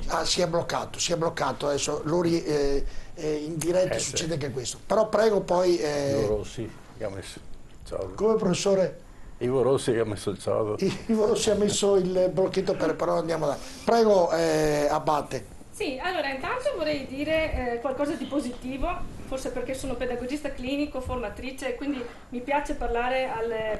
Ah, si è bloccato, si è bloccato, adesso lo ri- eh, eh, in diretta Eh, sì. succede anche questo. Però prego poi, eh, Rossi che ha messo chiodo. come professore Ivo Rossi che ha messo il chiodo. Ivo Rossi ha messo il blocchetto per però andiamo da. Prego eh, Abate. Sì, allora intanto vorrei dire eh, qualcosa di positivo, forse perché sono pedagogista clinico, formatrice, quindi mi piace parlare alle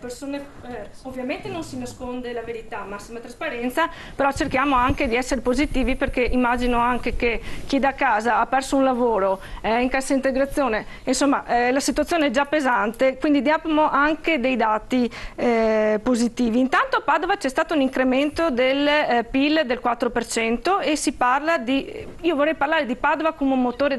persone, eh, ovviamente non si nasconde la verità, massima trasparenza, però cerchiamo anche di essere positivi perché immagino anche che chi da casa ha perso un lavoro, è in cassa integrazione, insomma eh, la situazione è già pesante, quindi diamo anche dei dati eh, positivi. Intanto a Padova c'è stato un incremento del eh, PIL del 4% e si parla di, io vorrei parlare di Padova come un motore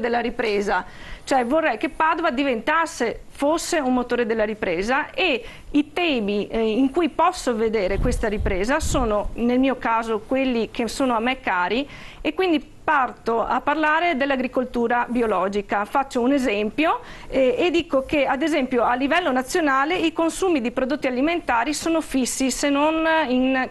della ripresa, cioè vorrei che Padova diventasse, fosse un motore della ripresa e i temi eh, in cui posso vedere questa ripresa sono nel mio caso quelli che sono a me cari e quindi parto a parlare dell'agricoltura biologica. Faccio un esempio eh, e dico che ad esempio a livello nazionale i consumi di prodotti alimentari sono fissi se non in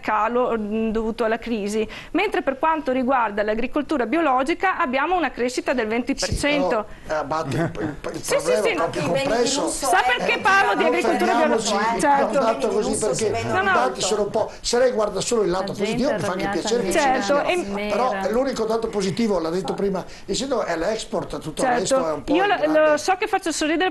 calo mh, dovuto alla crisi, mentre per quanto riguarda l'agricoltura biologica abbiamo una crescita del 20%. Sì, però, eh, Abate, il, il, il Sì, sì, sì, no, che complesso. Sa eh, perché eh, parlo di agricoltura biologica? eh, Certo. un dato così perché No, no. dati sono un po'. Se lei guarda solo il lato La positivo mi fa anche piacere che nera, ce ne Certo, Però l'unico dato positivo, l'ha detto prima sindaco, è l'export, tutto il resto è Certo, un po' io lo, so che faccio sorridere,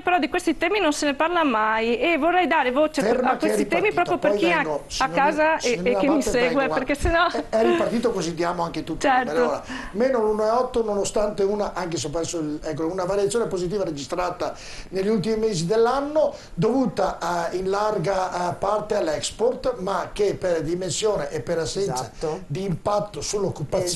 però di questi temi non se ne parla mai e vorrei dare voce Ferma a è questi temi proprio per chi è vengo, a casa e, e che mi segue, vengo, perché sennò... È, è ripartito così diamo anche tutti Certo. Allora, meno l'1,8 nonostante una, anche se ho perso il- ecco, una variazione positiva registrata negli ultimi mesi dell'anno dovuta eh, in larga eh, parte all'export ma che per dimensione e per assenza Esatto. di impatto sull'occupazione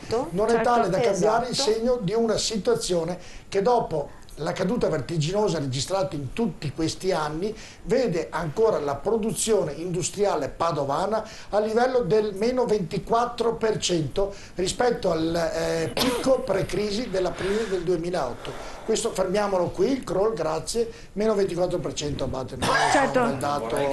Esatto. non è Certo. Tale da cambiare il Esatto. segno di una situazione che dopo la caduta vertiginosa registrata in tutti questi anni vede ancora la produzione industriale padovana a livello del meno 24% rispetto al eh, picco pre-crisi dell'aprile del 2008. Questo fermiamolo qui, il crawl, grazie, meno 24% abbatte. Non certo. il dato... Vorrei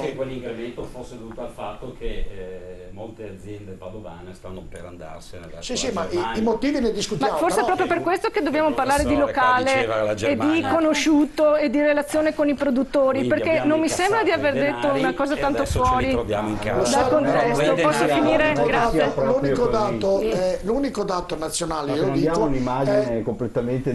che quell'incremento fosse dovuto al fatto che eh, molte aziende padovane stanno per andarsene. Sì, sì, ma i, i, motivi ne discutiamo. Ma forse però... è proprio per questo che dobbiamo parlare di locale e di conosciuto e di relazione con i produttori, Quindi perché non mi sembra di aver detto una cosa tanto fuori dal contesto. Posso finire? Grazie. L'unico dato, eh, l'unico dato nazionale, io dico... un'immagine eh, completamente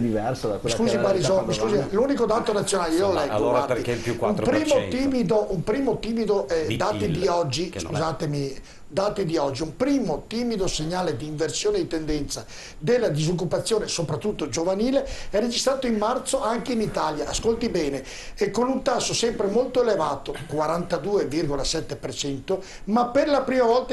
diversa da quella scusi, che Mariso, mi scusi, l'unico dato nazionale, io leggo, allora perché il più 4%? Un primo timido, un primo timido eh, dati di oggi, scusatemi, dati di oggi, un primo timido segnale di inversione di tendenza della disoccupazione, soprattutto giovanile, è registrato in marzo anche in Italia, ascolti bene, e con un tasso sempre molto elevato, 42,7%, ma per la prima volta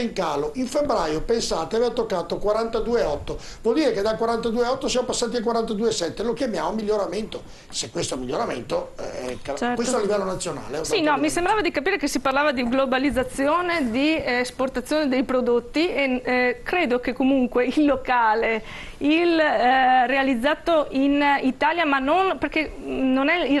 in calo. In febbraio, pensate, aveva toccato 42,8%, vuol dire che dal 42,8% siamo passati al 42,7%, lo chiamiamo miglioramento. Se questo è un miglioramento, eh, certo. questo a livello nazionale. Sì, no, mi sembrava di capire che si parlava di globalizzazione, di esportazione dei prodotti e eh, credo che comunque il locale, il eh, realizzato in Italia, ma non perché non è il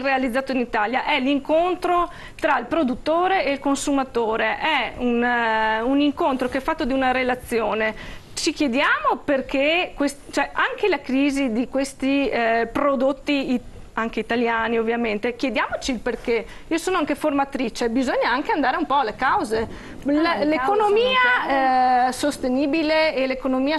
realizzato in Italia, è l'incontro tra il produttore e il consumatore, è un, uh, un incontro che è fatto di una relazione. Ci chiediamo perché cioè anche la crisi di questi eh, prodotti anche italiani ovviamente, chiediamoci il perché. Io sono anche formatrice, bisogna anche andare un po' alle cause. Ah, l'economia eh, sostenibile e l'economia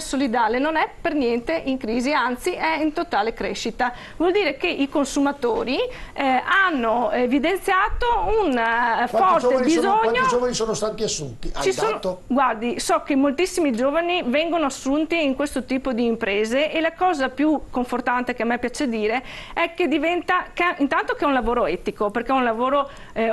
solidale non è per niente in crisi, anzi è in totale crescita. Vuol dire che i consumatori eh, hanno evidenziato un eh, forte bisogno... Sono, quanti giovani sono stati assunti? Ci sono, guardi, so che moltissimi giovani vengono assunti in questo tipo di imprese e la cosa più confortante che a me piace dire è che diventa intanto che è un lavoro etico, perché è un lavoro eh,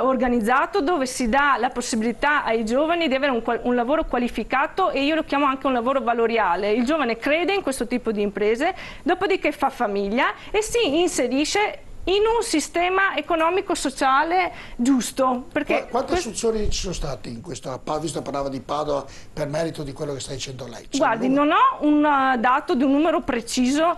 organizzato dove si dà la possibilità ai giovani di avere un, un, lavoro qualificato e io lo chiamo anche un lavoro valoriale. Il giovane crede in questo tipo di imprese, dopodiché fa famiglia e si inserisce in un sistema economico-sociale giusto. Perché quante assunzioni ci sono state in questo, visto che parlava di Padova, per merito di quello che sta dicendo lei? Guardi, non ho un uh, dato di un numero preciso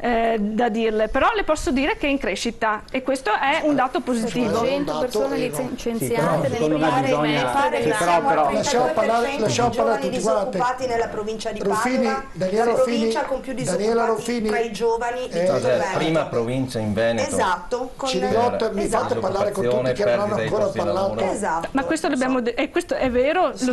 eh, da dirle, però le posso dire che è in crescita e questo è un dato positivo. 100 persone licenziate sì, nel primo sì, però, però. Lasciamo parlare, lasciamo parlare tutti disoccupati nella provincia di Ruffini, Padova, Daniela la Ruffini, provincia con più disoccupati tra i giovani di tutto il Veneto. Prima provincia in Veneto. Esatto. Con Cirigot, mi fate parlare con tutti che non hanno ancora parlato. Esatto. Ma questo, dobbiamo, e questo è vero, lo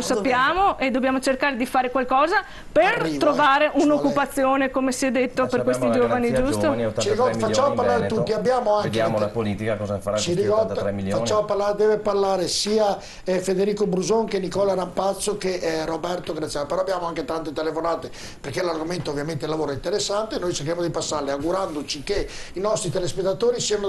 sappiamo e dobbiamo cercare di fare qualcosa per trovare un'occupazione, come si è detto, per questi giovani, giusto? 83 facciamo parlare tutti, abbiamo anche... Vediamo la politica cosa farà 83 milioni. Facciamo parlare, deve parlare sia eh, Federico Bruson che Nicola Rampazzo che eh, Roberto Graziano, però abbiamo anche tante telefonate perché l'argomento ovviamente il lavoro è interessante, noi cerchiamo di passarle augurandoci che i nostri telespettatori siano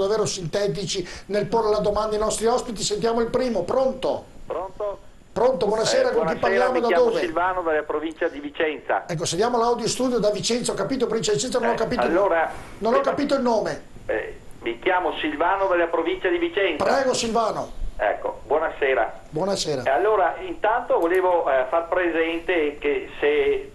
davvero sintetici nel porre la domanda ai nostri ospiti, sentiamo il primo, pronto? Pronto? Pronto, buonasera, eh, con chi parliamo mi da dove? Silvano dalla provincia di Vicenza. Ecco, sediamo l'audio studio da Vicenza, ho capito provincia di Vicenza, non, eh, ho, capito, allora, non ho capito il nome. Eh, mi chiamo Silvano dalla provincia di Vicenza. Prego Silvano. Ecco, buonasera. Buonasera. Allora, intanto volevo eh, far presente che se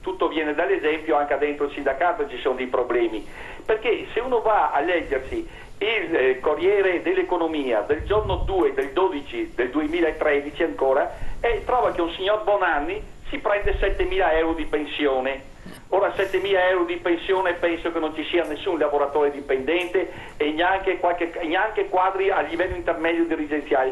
tutto viene dall'esempio, anche dentro il sindacato ci sono dei problemi. Perché se uno va a leggersi il eh, Corriere dell'Economia del giorno 2 del 12 del 2013 ancora e trova che un signor Bonanni si prende 7.000 euro di pensione. Ora 7.000 euro di pensione penso che non ci sia nessun lavoratore dipendente e neanche, qualche, neanche quadri a livello intermedio dirigenziale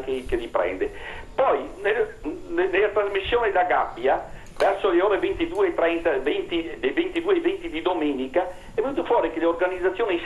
che, che li prende. Poi nel, nella trasmissione da Gabbia verso le ore 22.30, 20, 22 e 20 di domenica, è venuto fuori che le organizzazioni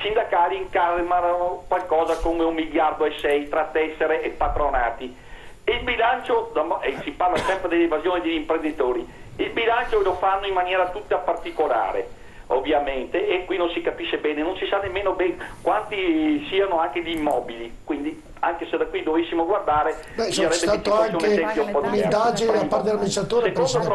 sindacali incarnano qualcosa come un miliardo e sei tra tessere e patronati. Il bilancio, e si parla sempre dell'evasione degli imprenditori, il bilancio lo fanno in maniera tutta particolare ovviamente e qui non si capisce bene, non si sa nemmeno bene quanti siano anche gli immobili, quindi anche se da qui dovessimo guardare Beh, c'è stato anche un'indagine da parte dell'amministratore secondo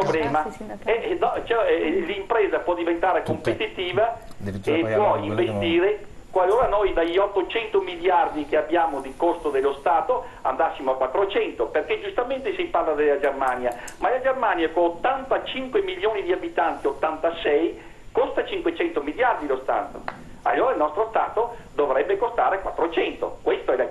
problema è, no, cioè, l'impresa può diventare competitiva e può investire qualora noi dagli 800 miliardi che abbiamo di costo dello Stato andassimo a 400, perché giustamente si parla della Germania, ma la Germania con 85 milioni di abitanti, 86, costa 500 miliardi lo Stato. Allora il nostro Stato dovrebbe costare 400. Questa è la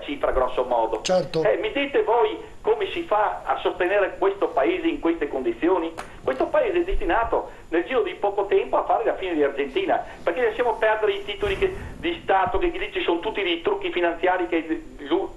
cifra grosso modo. Certo. Eh, mi dite voi come si fa a sostenere questo paese in queste condizioni? Questo paese è destinato nel giro di poco tempo a fare la fine di Argentina, perché lasciamo perdere i titoli che- di Stato, che lì ci sono tutti i trucchi finanziari che è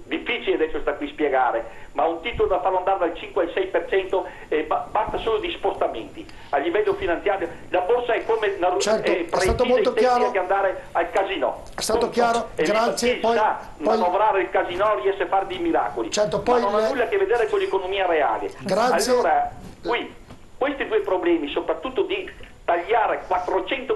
difficile adesso sta qui spiegare, ma un titolo da farlo andare dal 5 al 6% eh, ba- basta solo di spostamenti a livello finanziario. La borsa è come una Certo, eh, è stato molto chiaro. che andare al casino. È stato Punto. chiaro, Lì grazie, poi- sa poi- manovrare il casino riesce a fare dei miracoli. Certo, poi ma non ha nulla a che vedere con l'economia reale. Grazie. Allora, qui, questi due problemi, soprattutto di tagliare 400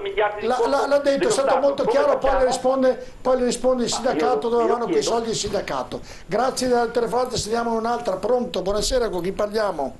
miliardi di la- L'ha detto, è stato Stato, molto chiaro, poi le risponde, poi le risponde il sindacato io- dove vanno quei soldi il sindacato. Grazie della telefonata, sentiamo un'altra. Pronto? Buonasera, con chi parliamo?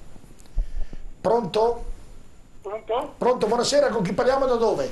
Pronto? Pronto? Pronto, buonasera, con chi parliamo e da dove?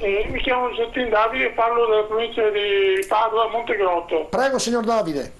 Eh, mi chiamo Giustin Davide e parlo della provincia di Padova, Montegrotto. Prego, signor Davide.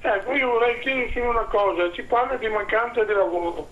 Ecco, io vorrei chiedersi una cosa, si parla di mancanza di lavoro.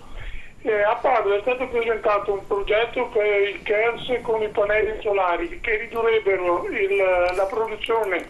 Eh, a Padova è stato presentato un progetto per il KERS con i pannelli solari che ridurrebbero il- la produzione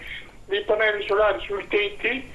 dei pannelli solari sui tetti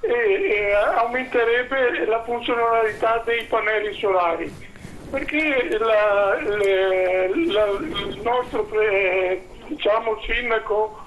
e, e aumenterebbe la funzionalità dei pannelli solari. Perché la- le- la- il nostro pre- diciamo, sindaco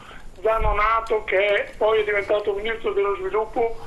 Zanonato, che poi è diventato ministro dello sviluppo,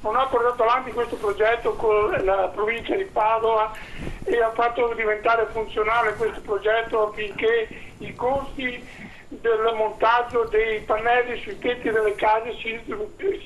non ha portato avanti questo progetto con la provincia di Padova e ha fatto diventare funzionale questo progetto affinché i costi del montaggio dei pannelli sui tetti delle case si,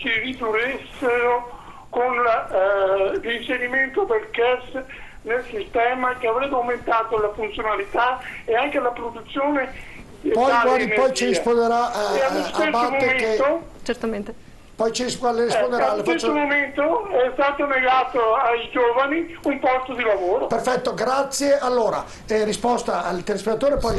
si riduressero con eh, l'inserimento del CAS nel sistema che avrebbe aumentato la funzionalità e anche la produzione di Poi, guardi, poi ci risponderà e eh, allo stesso Abate che... momento Certamente. Poi ci eh, risponderà. allo le stesso faccio- momento è stato negato ai giovani un posto di lavoro. Perfetto, grazie. Allora, eh, risposta al telespettatore, poi Sì.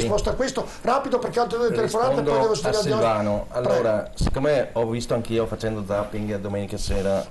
risposta a questo. Rapido perché ho due telefonate, poi Rispondo devo a studiare Silvano. Allora, siccome ho visto anch'io facendo zapping domenica sera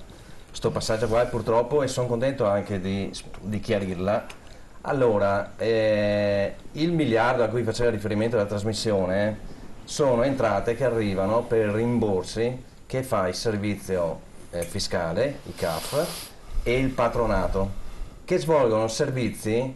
sto passaggio qua, purtroppo, e sono contento anche di, di chiarirla. Allora, eh, il miliardo a cui faceva riferimento la trasmissione sono entrate che arrivano per rimborsi che fa il servizio eh, fiscale, il CAF, e il patronato, che svolgono servizi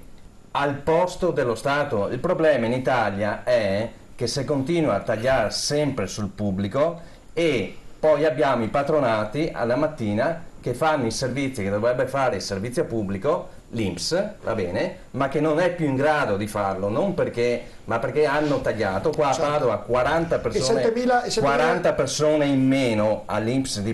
al posto dello Stato. Il problema in Italia è che se continua a tagliare sempre sul pubblico e poi abbiamo i patronati alla mattina che fanno i servizi che dovrebbe fare il servizio pubblico, l'Inps, va bene, ma che non è più in grado di farlo, non perché, ma perché hanno tagliato. Qua a Certo. Padova 40 persone, 7.000 e 7.000 40 persone in meno all'Inps di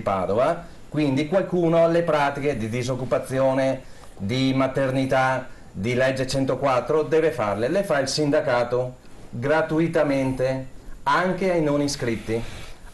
Padova, quindi qualcuno le pratiche di disoccupazione, di maternità, di legge 104 deve farle, le fa il sindacato gratuitamente anche ai non iscritti.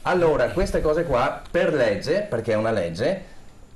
Allora, queste cose qua per legge, perché è una legge,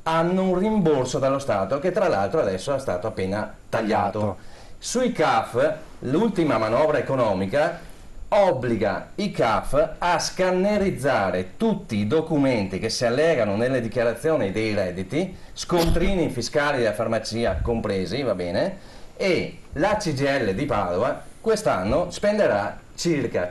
hanno un rimborso dallo Stato che tra l'altro adesso è stato appena tagliato. Sui CAF, l'ultima manovra economica obbliga i CAF a scannerizzare tutti i documenti che si allegano nelle dichiarazioni dei redditi, scontrini fiscali della farmacia compresi, va bene, e la CGL di Padova quest'anno spenderà circa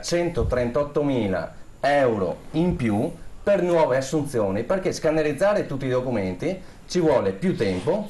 138 mila euro in più per nuove assunzioni, perché scannerizzare tutti i documenti ci vuole più tempo,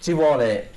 ci vuole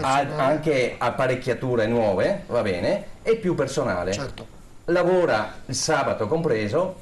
a- anche apparecchiature nuove, va bene, e più personale. Certo. Lavora il sabato compreso,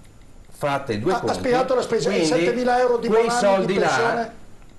fate due Ha- ha conti. spiegato la spesa, quindi 7.000 euro di quei soldi di là?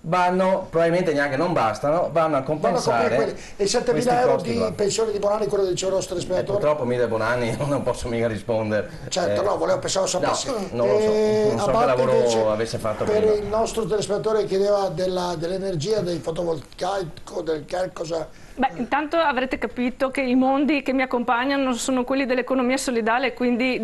Vanno, probabilmente neanche non bastano, vanno a Vanno a compensare coprire quelli. E i 7.000 questi euro di qua. pensione di Bonanni, quello diceva il nostro E telespettatore? purtroppo Mille Bonanni non posso mica rispondere. Certo, Eh, no, volevo pensavo sapessi. No, non lo so, Eh, non so che lavoro avesse fatto per prima. il nostro telespettatore chiedeva dell'energia, del fotovoltaico, del che cosa... Beh, intanto avrete capito che i mondi che mi accompagnano sono quelli dell'economia solidale e quindi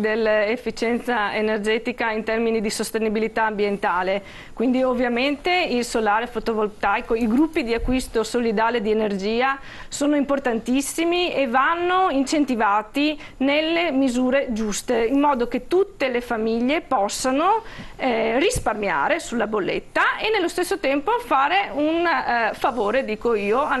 dell'efficienza energetica in termini di sostenibilità ambientale. Quindi ovviamente il solare fotovoltaico, i gruppi di acquisto solidale di energia sono importantissimi e vanno incentivati nelle misure giuste, in modo che tutte le famiglie possano eh, risparmiare sulla bolletta e nello stesso tempo fare un eh, favore, dico io, al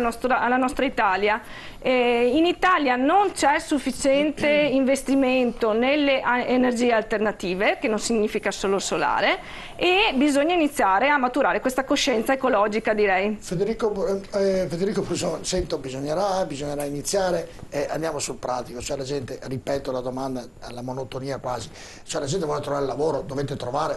nostro, alla nostra Italia. Eh, in Italia non c'è sufficiente investimento nelle energie alternative, che non significa solo solare, e bisogna iniziare a maturare questa coscienza ecologica, direi. Federico, eh, Federico sento, bisognerà, bisognerà iniziare, eh, andiamo sul pratico, cioè la gente, ripeto la domanda, alla monotonia quasi, cioè la gente vuole trovare lavoro, dovete trovare,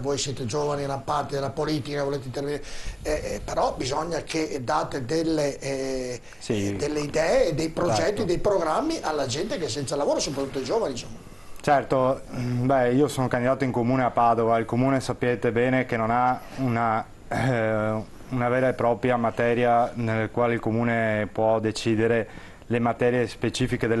voi siete giovani, rampanti della politica, volete intervenire, eh, eh, però bisogna che date delle, eh, sì. delle idee, dei progetti, certo. dei programmi alla gente che è senza lavoro, soprattutto ai giovani. Insomma. Certo, mm, beh, io sono candidato in comune a Padova, il comune sapete bene che non ha una, eh, una vera e propria materia nel quale il comune può decidere le materie specifiche del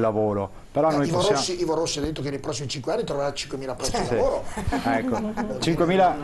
lavoro. Però eh, noi Ivo, possiamo... Rossi, Ivo Rossi ha detto che nei prossimi 5 anni troverà 5.000 posti di lavoro. Ecco, 5.000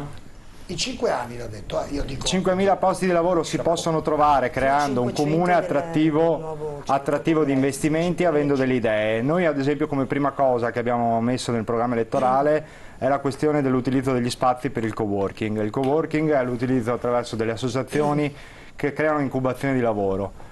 i 5 anni l'ha detto, eh, io dico. 5.000 posti di lavoro si possono trovare creando un comune attrattivo, attrattivo di investimenti avendo delle idee. Noi ad esempio come prima cosa che abbiamo messo nel programma elettorale è la questione dell'utilizzo degli spazi per il co-working. Il co-working è l'utilizzo attraverso delle associazioni che creano incubazione di lavoro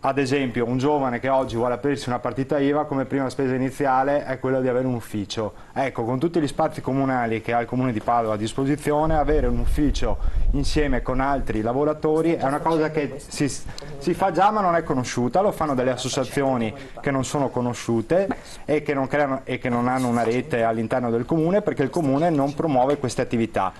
ad esempio un giovane che oggi vuole aprirsi una partita IVA come prima spesa iniziale è quella di avere un ufficio. Ecco, con tutti gli spazi comunali che ha il Comune di Padova a disposizione, avere un ufficio insieme con altri lavoratori è una cosa che si, si fa già ma non è conosciuta, lo fanno delle associazioni che non sono conosciute e che non, creano, e che non hanno una rete all'interno del Comune perché il Comune non promuove queste attività.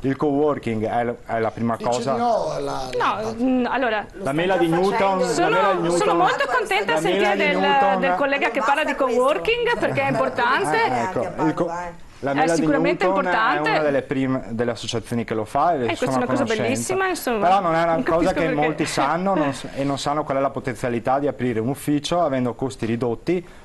Il co-working è, è, la prima cosa. No, la, la, no, mm, allora, la mela di Newton, sono, la mela di Newton sono molto contenta a sentire del, del, collega che parla di co-working perché è importante. Eh, ecco, il, co la Mela è sicuramente importante. è una delle, prime, delle associazioni che lo fa e eh, questa è una cosa bellissima. Insomma, Però non è una cosa che perché. molti sanno non, e non sanno qual è la potenzialità di aprire un ufficio avendo costi ridotti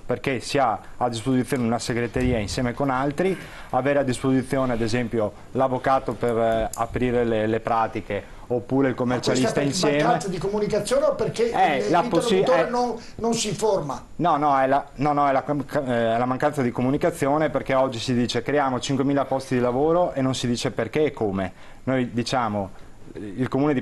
perché si ha a disposizione una segreteria insieme con altri, avere a disposizione ad esempio l'avvocato per eh, aprire le, le pratiche oppure il commercialista insieme. È mancanza di comunicazione o perché eh, l'interlocutore non, non, si forma? No, no, è la, no, no è, la, eh, è la mancanza di comunicazione perché oggi si dice creiamo 5.000 posti di lavoro e non si dice perché e come. Noi diciamo il comune di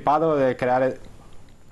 Padova deve creare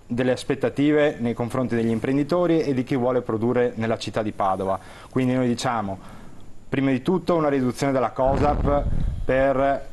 delle aspettative nei confronti degli imprenditori e di chi vuole produrre nella città di Padova. Quindi noi diciamo prima di tutto una riduzione della COSAP per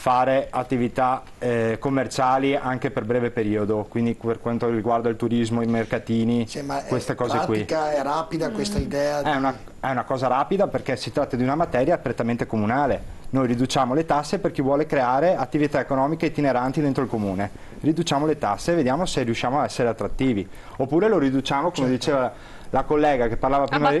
fare attività eh, commerciali anche per breve periodo, quindi per quanto riguarda il turismo, i mercatini, sì, queste cose qui. È rapida questa idea? È una, è una cosa rapida perché si tratta di una materia prettamente comunale. Noi riduciamo le tasse per chi vuole creare attività economiche itineranti dentro il comune. Riduciamo le tasse e vediamo se riusciamo a essere attrattivi. Oppure lo riduciamo, come certo. diceva la collega che parlava prima di,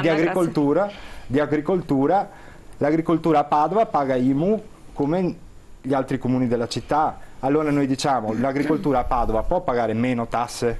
di agricoltura, di agricoltura. L'agricoltura a Padova paga IMU come gli altri comuni della città. Allora noi diciamo l'agricoltura a Padova può pagare meno tasse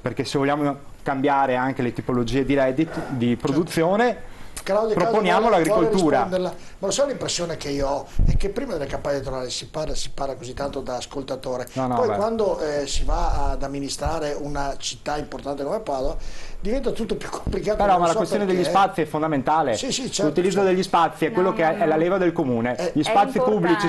perché se vogliamo cambiare anche le tipologie di reddito, di produzione, Claudio, proponiamo l'agricoltura. Ma lo so l'impressione che io ho è che prima delle campagne elettorali si parla, si parla così tanto da ascoltatore, no, no, poi beh. quando eh, si va ad amministrare una città importante come Padova diventa tutto più complicato. Però ma so la questione perché... degli spazi è fondamentale. Sì, sì, certo, L'utilizzo certo. degli spazi è quello no, che no, è, la leva del comune. È, Gli spazi pubblici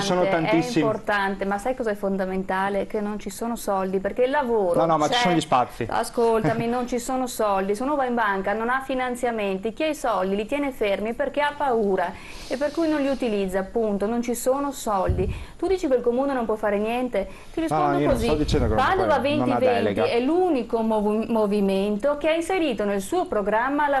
sono tantissimi. È importante, ma sai cosa è fondamentale? Che non ci sono soldi, perché il lavoro No, no, ma ci sono gli spazi. Ascoltami, non ci sono soldi. Se uno va in banca, non ha finanziamenti, chi ha i soldi li tiene fermi perché ha paura e per cui non li utilizza, appunto, non ci sono soldi. Tu dici che il comune non può fare niente? Ti rispondo no, così. Padova 2020 è l'unico mov movimento che ha inserito nel suo programma la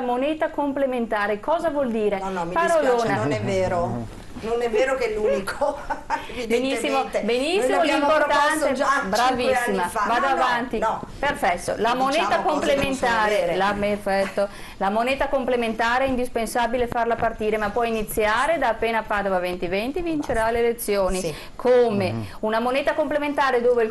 moneta complementare. Cosa vuol dire? No, no, mi Parolona. dispiace, non è vero non è vero che è l'unico benissimo benissimo l'importante bravissima vado no, avanti no. perfetto la diciamo moneta complementare la, perfetto. La moneta complementare è indispensabile farla partire ma può iniziare da appena Padova 2020 vincerà le elezioni sì. come mm. una moneta complementare dove il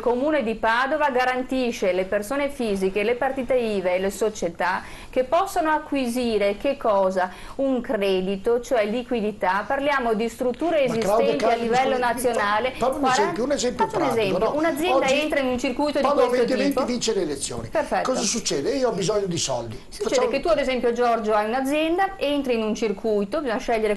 comune di Padova garantisce le persone fisiche le partite IVA e le società che possono acquisire che cosa? un credito cioè liquidità parliamo di strutture Ma Claudia esistenti a livello nazionale. fa- un 40 esempio, un esempio faccio un pratico, esempio. no? Un'azienda Oggi entra in un circuito di Padova questo 2020 tipo. vince le elezioni. Perfetto. Cosa succede? Io ho bisogno di soldi. Succede Facciamo- che tu ad esempio Giorgio hai un'azienda, entri in un circuito, bisogna scegliere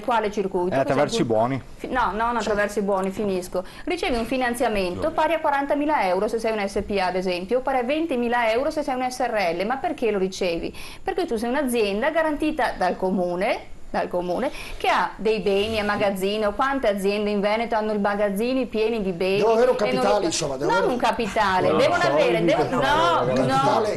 quale circuito. Eh, attraverso i buoni. No, non attraverso i buoni, finisco. Ricevi un finanziamento pari a 40.000 euro se sei un SPA ad esempio, o pari a 20.000 euro se sei un SRL. Ma perché lo ricevi? Perché tu sei un'azienda garantita dal comune dal comune che ha dei beni a magazzino quante aziende in Veneto hanno i magazzini pieni di beni Devo avere un non capitale, li- insomma, devo non avere- un capitale No, devono no, avere no, devo- no, no un no capitale-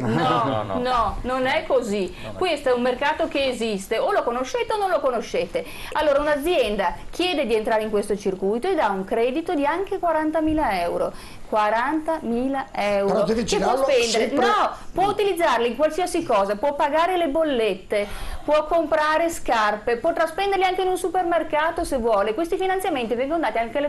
no No, no. no non è così. Questo è un mercato che esiste o lo conoscete o non lo conoscete. Allora un'azienda chiede di entrare in questo circuito e dà un credito di anche 40.000 euro 40.000 euro. Che può spendere? sempre- no può utilizzarli in qualsiasi cosa può pagare le bollette può comprare scarpe potrà spenderli anche in un supermercato se vuole. Questi finanziamenti vengono dati anche alle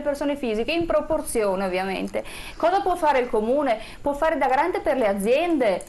persone fisiche in proporzione ovviamente. Cosa può fare il comune? Può fare da garante per le aziende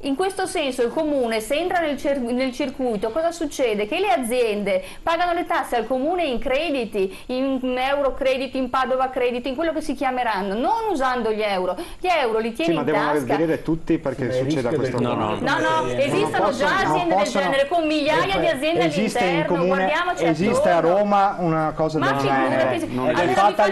in questo senso il comune se entra nel, nel circuito cosa succede? Che le aziende pagano le tasse al comune in crediti, in euro crediti, in Padova crediti, in quello che si chiameranno, non usando gli euro. Gli euro li tieni Sì, ma in devono tasca. aderire tutti perché succeda questo No, no, No, no, esistono possono- già aziende possono- del genere con migliaia di aziende esiste in all'interno, comune, guardiamoci esiste a attorno. Roma una cosa Ma del genere figurati, ed allora è fatta a faccio-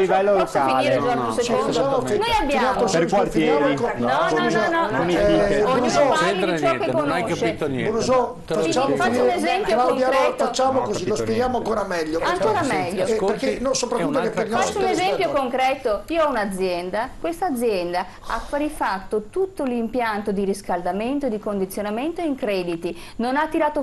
livello posso locale finire, Giorgio, un secondo? Noi abbiamo per quartieri No, no, no, no, eh, ognuno c'entra ciò che niente, non hai capito niente. Lo facciamo. Faccio un esempio Claudia, allora concreto. facciamo così, lo spieghiamo ancora meglio. Ancora meglio. eh, perché no, soprattutto che per Faccio un esempio concreto, io ho un'azienda, questa azienda ha rifatto tutto l'impianto di riscaldamento e di condizionamento in crediti, non ha tirato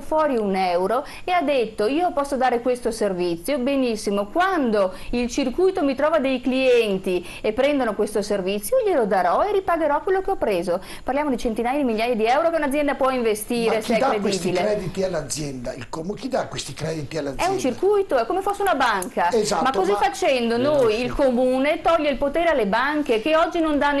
fuori un euro e ha detto io posso dare questo servizio, benissimo, quando il circuito mi trova dei clienti e prendono questo servizio io glielo darò e ripagherò quello che ho preso. Parliamo di centinaia di migliaia di euro che un'azienda può Ma investire chi se è dà questi credibile. crediti all'azienda? Chi dà questi crediti È all'azienda? un circuito, è come fosse una banca. Esatto, ma così ma- facendo noi, il comune, toglie il potere alle banche che oggi non danno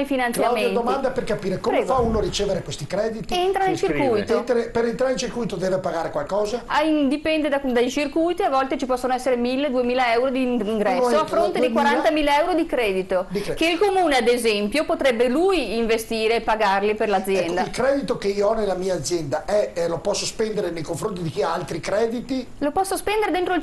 i finanziamenti. Claudia, domanda per capire come Prego. fa uno a ricevere questi crediti? Entra nel circuito. Entra- per entrare in circuito deve pagare qualcosa? Ah, in- dipende da- dai circuiti, a volte ci possono essere 1000-2000 euro di ingresso a fronte da di 2000 40.000 euro di credito, credito. che il comune ad esempio potrebbe lui investire e pagarli per l'azienda. Ecco, il credito che io ho nella mia azienda è, eh, lo posso spendere nei confronti di chi ha altri crediti? Lo posso spendere dentro il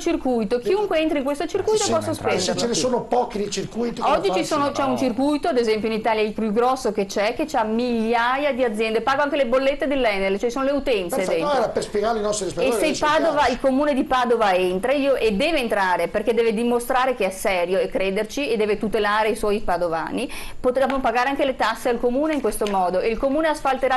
circuito, chiunque entri in questo circuito Sì, posso Se ce ne sono pochi nei circuiti Oggi fa? ci sono- c'è un circuito, ad esempio in Italia il più grosso che c'è, che ha migliaia di aziende, pago anche le bollette dell'Enel, cioè sono le utenze Perfetto, no, dentro. era per spiegare ai nostri E spettatori. se il, adesso è Padova, il comune di Padova entra io- e deve entrare perché deve dimostrare che è serio e crederci e deve tutelare i suoi padovani, potremmo pagare anche le tasse al comune in questo modo e il comune asfalterà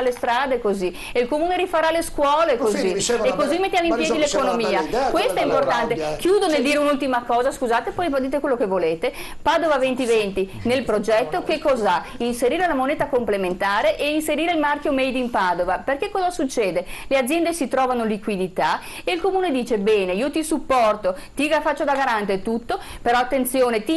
le strade così e il comune rifarà le scuole così e così mettiamo in piedi l'economia. Questo è importante. Chiudo nel dire un'ultima cosa, scusate, poi dite quello che volete. Padova 2020 nel progetto che cos'ha? Inserire la moneta complementare e inserire il marchio Made in Padova. Perché cosa succede? Le aziende si trovano liquidità e il comune dice bene, io ti supporto, ti faccio da garante e tutto, però attenzione, ti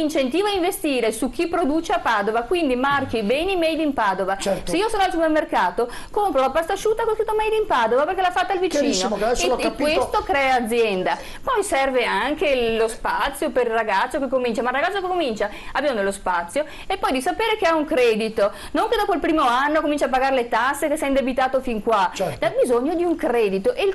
incentivo a investire su chi produce a Padova, quindi marchio i beni Made in Padova. Certo. Se io sono al supermercato, compro la pasta asciutta con scritto Made in Padova perché l'ha fatta il vicino. E, e questo crea azienda. Poi serve anche lo spazio per il ragazzo che comincia, ma il ragazzo che comincia ha bisogno dello spazio e poi di sapere che ha un credito, non che dopo il primo anno comincia a pagare le tasse che si è indebitato fin qua, Certo. ha bisogno di un credito e il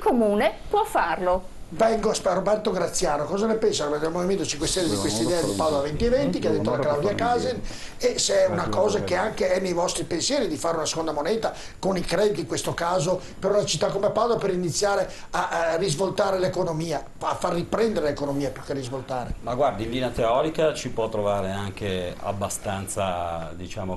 comune può farlo. Vengo a Roberto Graziano, cosa ne pensa del Movimento 5 Stelle di questa idea di Padova 2020 che ha detto la Claudia Casen? e se è una cosa che anche è nei vostri pensieri di fare una seconda moneta con i crediti in questo caso per una città come Padova per iniziare a, a risvoltare l'economia, a far riprendere l'economia più che risvoltare. Ma guardi, in linea teorica ci può trovare anche abbastanza, diciamo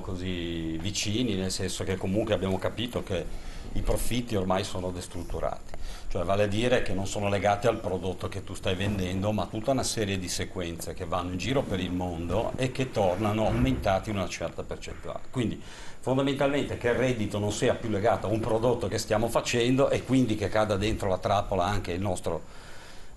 così, vicini, nel senso che comunque abbiamo capito che i profitti ormai sono destrutturati, cioè vale a dire che non sono legati al prodotto che tu stai vendendo, ma tutta una serie di sequenze che vanno in giro per il mondo e che tornano aumentati in una certa percentuale. Quindi fondamentalmente che il reddito non sia più legato a un prodotto che stiamo facendo e quindi che cada dentro la trappola anche il nostro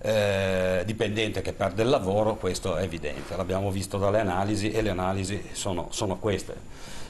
eh, dipendente che perde il lavoro, questo è evidente, l'abbiamo visto dalle analisi e le analisi sono, sono queste.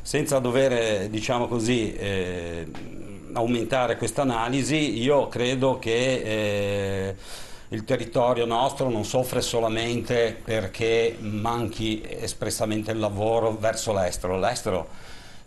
Senza dover, diciamo così, eh, aumentare questa analisi, io credo che eh, il territorio nostro non soffre solamente perché manchi espressamente il lavoro verso l'estero. L'estero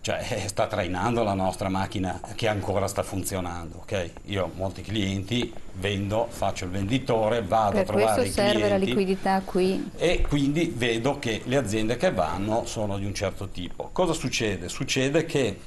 cioè, sta trainando la nostra macchina che ancora sta funzionando. Okay? Io ho molti clienti, vendo, faccio il venditore, vado per a trovare i clienti. Per questo serve la liquidità qui. E quindi vedo che le aziende che vanno sono di un certo tipo. Cosa succede? Succede che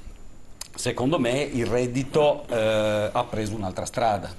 secondo me il reddito eh, ha preso un'altra strada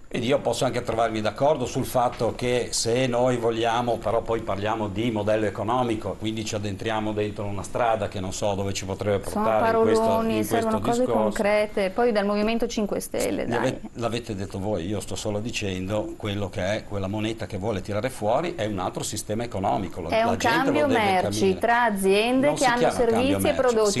ed io posso anche trovarmi d'accordo sul fatto che se noi vogliamo, però poi parliamo di modello economico, quindi ci addentriamo dentro una strada che non so dove ci potrebbe portare Sono paroloni, in questo, in servono questo cose discorso. concrete, poi dal Movimento 5 Stelle, L'avete detto voi, io sto solo dicendo quello che è quella moneta che vuole tirare fuori è un altro sistema economico. La- È la un gente cambio merci capire. tra aziende Non che hanno servizi e prodotti, si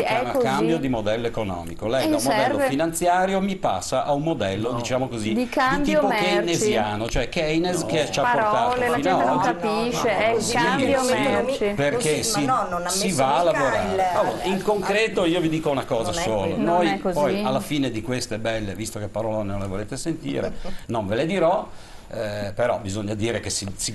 è così. cambio di modello economico. Lei E da un modello serve- finanziario mi passa a un modello, diciamo così, Di cambio tipo merci. keynesiano, cioè Keynes che ci ha Parole, portato la fino gente a non oggi. capisce, è il Sì, cambio sì, merci. Perché si- no, non ha si va a lavorare. il- Allora, in concreto io vi dico una cosa. Non Noi poi alla fine di queste belle, visto che parole non le volete sentire, non ve le dirò. Eh, però bisogna dire che si, si-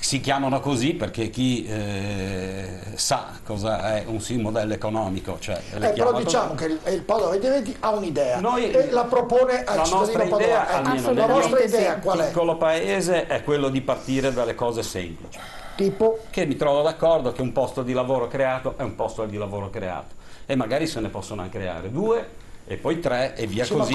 si chiamano così perché chi eh, sa cosa è un sì modello economico, cioè le Eh, però chiama così. diciamo che il, il Padova dei Venti ha un'idea Noi- e la propone al la nostra cittadino idea, padovano. almeno la vostra mio idea qual è? piccolo paese, è quello di partire dalle cose semplici. Tipo? Che mi trovo d'accordo che un posto di lavoro creato è un posto di lavoro creato e magari se ne possono anche creare due e poi tre e via Sì, ma così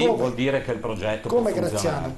come? vuol dire che il progetto Come può funzionare. Graziano?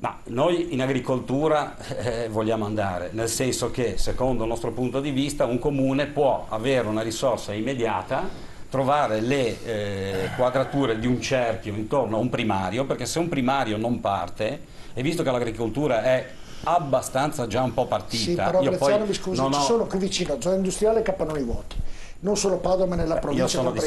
Ma noi in agricoltura eh, vogliamo andare, nel senso che secondo il nostro punto di vista un comune può avere una risorsa immediata, trovare le eh, quadrature di un cerchio intorno a un primario, perché se un primario non parte, e visto che l'agricoltura è abbastanza già un po' partita, Sì, però io Graziano poi mi scusi, non ci ho- sono qui vicino, zona industriale Capannoni vuoti. Non solo Padova ma nella provincia io sono che di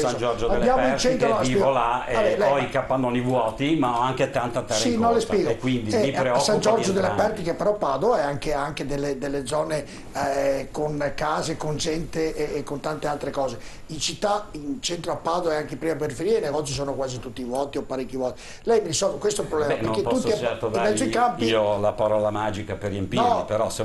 San. Giorgio delle Abbiamo centro della vivo là e Vabbè, lei- ho i capannoni vuoti, ma ho anche tanta terra Sì, in non spiego. e quindi Eh, mi preoccupa San Giorgio delle entrambi. Pertiche, però Padova è anche, anche delle, delle zone eh, con case, con gente e, e con tante altre cose. In città, in centro a Padova e anche in prima periferia, i negozi sono quasi tutti vuoti o parecchi vuoti. Lei mi risolve questo è il problema, Beh, non perché posso tutti certo dargli campi... io ho la parola magica per riempirli, No, però se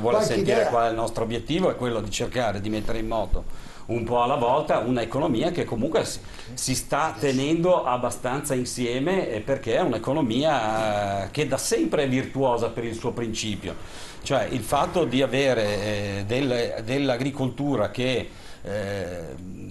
vuole sentire idea. qual è il nostro obiettivo è quello di cercare di mettere in moto un po' alla volta un'economia che comunque si, si sta tenendo abbastanza insieme eh, perché è un'economia eh, che da sempre è virtuosa per il suo principio. Cioè il fatto di avere eh, del- dell'agricoltura che eh,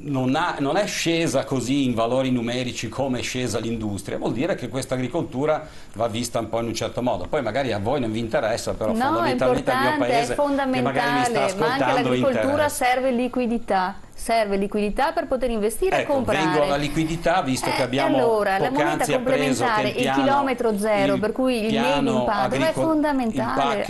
non, ha- non è scesa così in valori numerici come è scesa l'industria, vuol dire che questa agricoltura va vista un po' in un certo modo. Poi magari a voi non vi interessa, però No, fondamentalmente al mio paese è che fondamentale, ma anche ascoltando l'agricoltura interessa. serve liquidità, serve liquidità per poter investire e Ecco, comprare. vengo alla liquidità, visto Eh, che abbiamo e allora, la moneta che complementare, il, chilometro zero, il per cui il made in Padova è fondamentale, il PAC,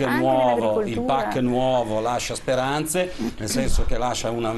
anche nuovo, il. PAC nuovo lascia speranze, nel senso che lascia una,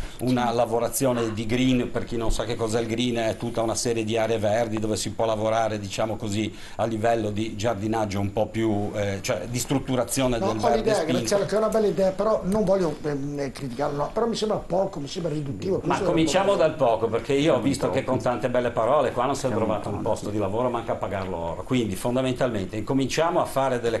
una lavorazione di green, per chi non sa che cos'è il green, è tutta una serie di aree verdi dove si può lavorare, diciamo così, a livello di giardinaggio un po' più, eh, cioè di strutturazione No, del ho verde. Graziano, che è una bella idea, però non voglio ehm, criticarlo, no, però mi sembra poco, mi sembra riduttivo. Ma cominciamo dal poco, perché io ho visto che con tante belle parole qua non si è trovato un posto di lavoro, manca a pagarlo oro. Quindi fondamentalmente incominciamo a fare delle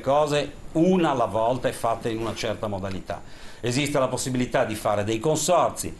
cose una alla volta e fatte in una certa modalità. Esiste la possibilità di fare dei consorzi,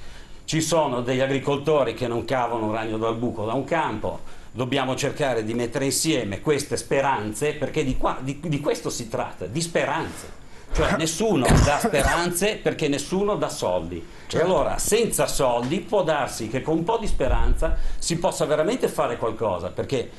ci sono degli agricoltori che non cavano un ragno dal buco da un campo, dobbiamo cercare di mettere insieme queste speranze, perché di, qua- di- di questo si tratta, di speranze. Cioè nessuno dà speranze perché nessuno dà soldi. E allora senza soldi può darsi che con un po' di speranza si possa veramente fare qualcosa, perché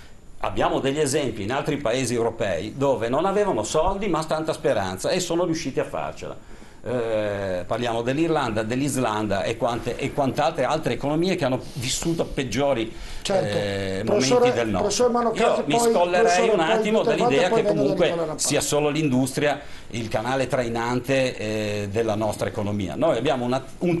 abbiamo degli esempi in altri paesi europei dove non avevano soldi ma tanta speranza e sono riusciti a farcela. Eh, parliamo dell'Irlanda, dell'Islanda e, quante, e quante altre economie che hanno vissuto peggiori Certo. eh, momenti del no. professor Manocchio, Io mi scollerei un attimo dall'idea che comunque sia solo l'industria il canale trainante eh, della nostra economia. Noi abbiamo una- un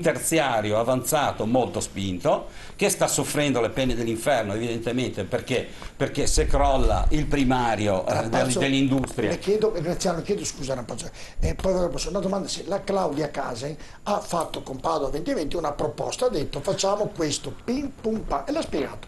terziario avanzato molto spinto che sta soffrendo le pene dell'inferno evidentemente perché, perché se crolla il primario eh, Rampazzo, dell'industria Le chiedo, eh, Graziano, chiedo scusa Rampazzo, e poi la posso- una domanda, se la Claudia Case ha fatto con Padova 2020 una proposta, ha detto facciamo questo, pim pum pam, e l'ha spiegato.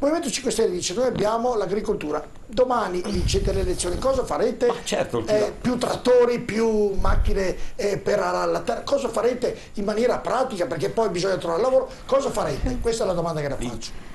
Movimento 5 Stelle dice noi abbiamo l'agricoltura, domani vincete le elezioni, cosa farete? certo, Eh, più trattori, più macchine eh, per arare la terra, cosa farete in maniera pratica perché poi bisogna trovare lavoro, cosa farete? Questa è la domanda che le faccio.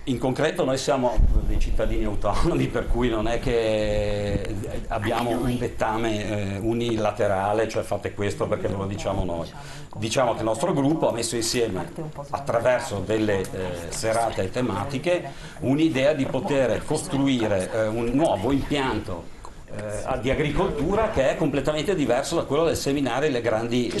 In concreto noi siamo dei cittadini autonomi, per cui non è che abbiamo un dettame eh, unilaterale, cioè fate questo perché ve lo diciamo noi. Diciamo che il nostro gruppo ha messo insieme, attraverso delle eh, serate tematiche, un'idea di poter costruire eh, un nuovo impianto eh, di agricoltura che è completamente diverso da quello del seminario e le grandi, Che le-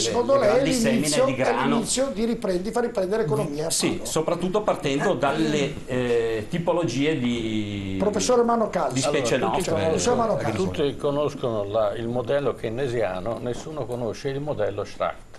secondo le lei è grandi semine l'inizio, di grano. l'inizio di riprendi, far riprendere economia. Sì, soprattutto partendo dalle eh, tipologie di, Professore Mano Calza. di specie Allora, tutti nostre. conoscono- Mano Calza. Tutti conoscono la- il modello keynesiano, nessuno conosce il modello Schracht.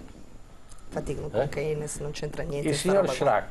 Infatti con Eh? Keynes non c'entra niente. Il signor. Schracht,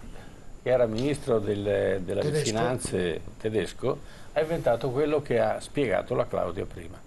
che era ministro del- delle Tedesco. finanze tedesco, ha inventato quello che ha spiegato la Claudia prima.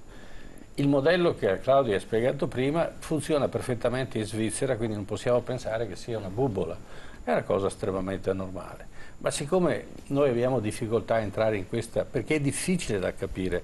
Il modello che Claudia ha spiegato prima funziona perfettamente in Svizzera, quindi non possiamo pensare che sia una bubola, è una cosa estremamente normale. Ma siccome noi abbiamo difficoltà a entrare in questa, perché è difficile da capire,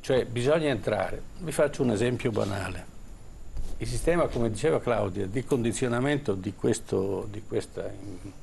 cioè bisogna entrare, vi faccio un esempio banale. Il sistema, come diceva Claudia, di condizionamento di questo, di questa-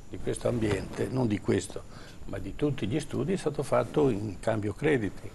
di questo ambiente, non di questo, ma di tutti gli studi, è stato fatto in cambio crediti.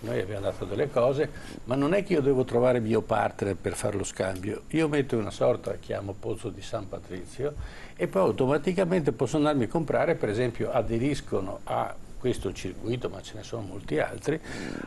Noi abbiamo dato delle cose, ma non è che io devo trovare mio partner per fare lo scambio. Io metto una sorta, chiamo Pozzo di San Patrizio, e poi automaticamente posso andarmi a comprare, per esempio, aderiscono a questo circuito, ma ce ne sono molti altri,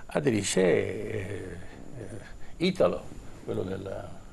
aderisce eh, eh, Italo, quello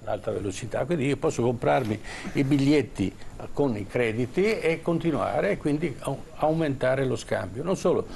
dell'alta velocità, quindi io posso comprarmi i biglietti con i crediti e continuare e quindi au- aumentare lo scambio. Non solo,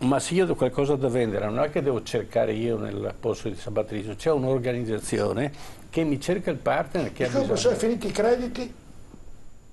ma se io ho qualcosa da vendere, non è che devo cercare io nel posto di San Patrizio, c'è un'organizzazione che mi cerca il partner che ha sono bisogno. finiti i crediti,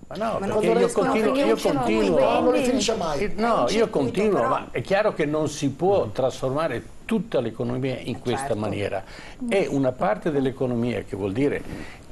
Ma no, Ma perché io continuo, io continuo. no, non finisce mai. Eh, No, io continuo, però. ma è chiaro che non si può trasformare tutta l'economia in questa certo. maniera. È una parte dell'economia che vuol dire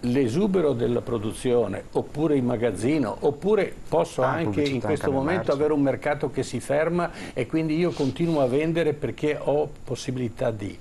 l'esubero della produzione, oppure il magazzino, oppure posso Ah, anche in questo cambio momento avere un mercato che si ferma e quindi io continuo a vendere perché ho possibilità di.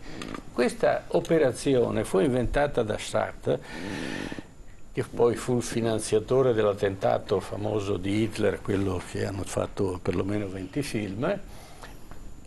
Questa operazione fu inventata da Sartre che poi fu il finanziatore dell'attentato famoso di Hitler, quello che hanno fatto perlomeno 20 film,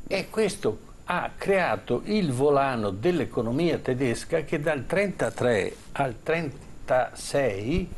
e questo ha creato il volano dell'economia tedesca che dal 33 al 36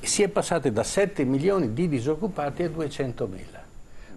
si è passati da 7 milioni di disoccupati a 200 mila.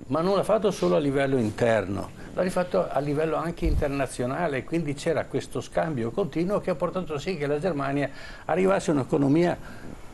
Ma non l'ha fatto solo a livello interno, l'ha fatto a livello anche internazionale, quindi c'era questo scambio continuo che ha portato sì che la Germania arrivasse a un'economia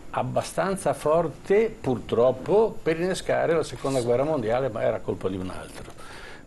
abbastanza forte, purtroppo, per innescare la seconda guerra mondiale, ma era colpa di un altro.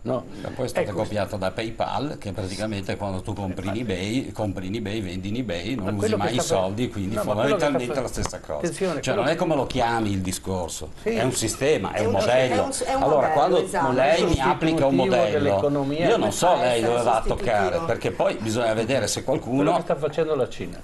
No. Poi è stata Ecco, copiata da PayPal, che praticamente quando tu compri in eBay, compri in eBay, vendi in eBay, non usi mai i soldi, quindi No, fondamentalmente è la stessa cosa. Cioè non è come lo chiami il discorso, Sì. è un sistema, è, È un modello. è un- è un allora modello, quando esatto. lei mi applica un modello, io non so lei dove va a toccare, perché poi bisogna vedere se quello che qualcuno... sta facendo la Cina.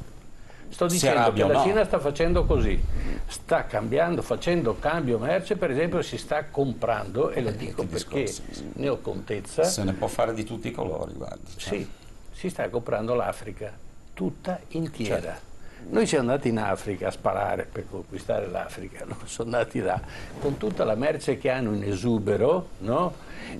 Sto dicendo che la no? Cina sta facendo così, sta cambiando, facendo cambio merce, per esempio si sta comprando, e lo dico perché ne ho contezza, Se ne può fare di tutti i colori, guardi. cioè. sì, si sta comprando l'Africa tutta intera. Certo. Noi siamo andati in Africa a sparare per conquistare l'Africa, no? sono andati là con tutta la merce che hanno in esubero no?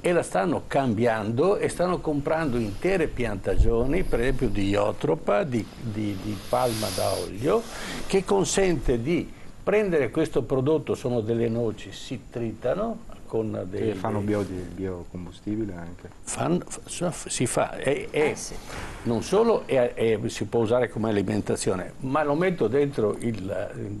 e la stanno cambiando e stanno comprando intere piantagioni, per esempio di iotropa, di, di- di palma da olio, che consente di prendere questo prodotto, sono delle noci, si tritano con dei... E fanno bio, biocombustibile anche. Fan- f- si fa, è- è- Eh, sì. non solo è- è- si può usare come alimentazione, ma lo metto dentro il, il-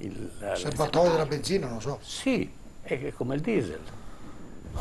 il- serbatoio della benzina, non so. sì, è come il diesel.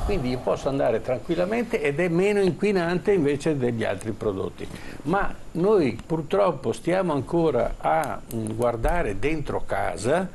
Quindi io posso andare tranquillamente ed è meno inquinante invece degli altri prodotti. Ma noi purtroppo stiamo ancora a mm, guardare dentro casa,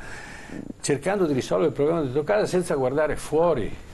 cercando di risolvere il problema dentro casa senza guardare fuori.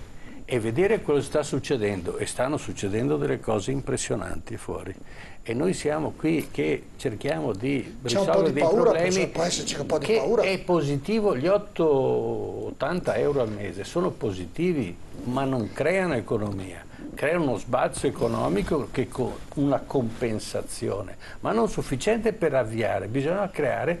e vedere quello che sta succedendo e stanno succedendo delle cose impressionanti fuori e noi siamo qui che cerchiamo di risolvere dei paura, problemi può esserci un po' di che paura. è positivo gli 8-80 euro al mese sono positivi ma non creano economia creano uno sbalzo economico che con una compensazione ma non sufficiente per avviare bisogna creare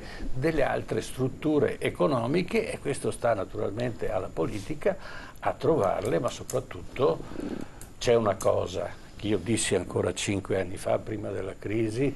delle altre strutture economiche e questo sta naturalmente alla politica a trovarle ma soprattutto c'è una cosa che io dissi ancora cinque anni fa prima della crisi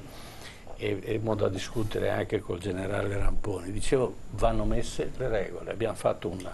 e ebbo da discutere anche col generale Ramponi. Dicevo vanno messe le regole. Abbiamo fatto una,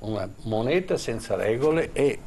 una moneta senza regole e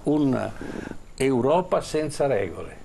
un'Europa senza regole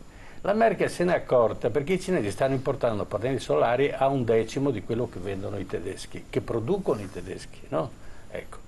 la Merkel se n'è accorta perché i cinesi stanno importando pannelli solari a un decimo di quello che vendono i tedeschi, che producono i tedeschi. No? Ecco.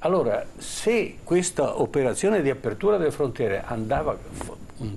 Allora, se questa operazione di apertura delle frontiere andava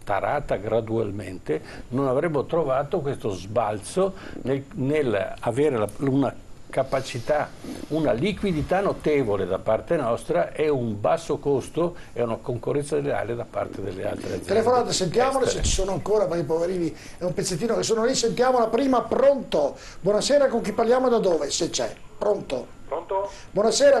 tarata gradualmente, non avremmo trovato questo sbalzo nel, nel avere la, una capacità, una liquidità notevole da parte nostra e un basso costo e una concorrenza leale da parte delle altre aziende. Telefonate, sentiamole se ci sono ancora, perché i poverini è un pezzettino che sono lì, sentiamola prima, pronto. Buonasera, con chi parliamo da dove? Se c'è, pronto. Pronto? Buonasera,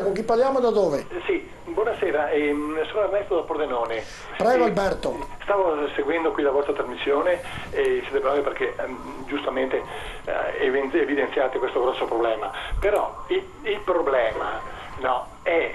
con chi parliamo da dove? Sì, buonasera, ehm, sono Ernesto da Pordenone. Prego E Alberto. Stavo seguendo qui la vostra trasmissione e siete bravi perché ehm, giustamente eh, evi- evidenziate questo grosso problema. Però il, il problema no, è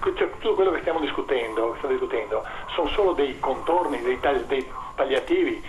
cioè, tutto quello che stiamo discutendo, che stiamo discutendo sono solo dei contorni, dei, tagli- dei tagliativi,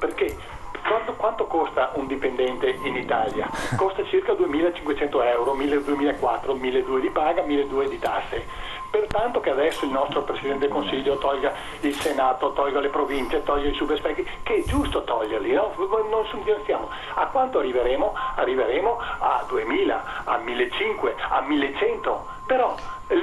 perché quanto, quanto costa un dipendente in Italia? Costa circa 2.500 euro, 1.200, 1.200 di paga, 1.200 di tasse. Pertanto che adesso il nostro Presidente del Consiglio tolga il Senato, tolga le province, tolga i subespecchi, che è giusto toglierli, no? non suggerischiamo. A quanto arriveremo? Arriveremo a 2.000, a 1.500, a 1.100. Però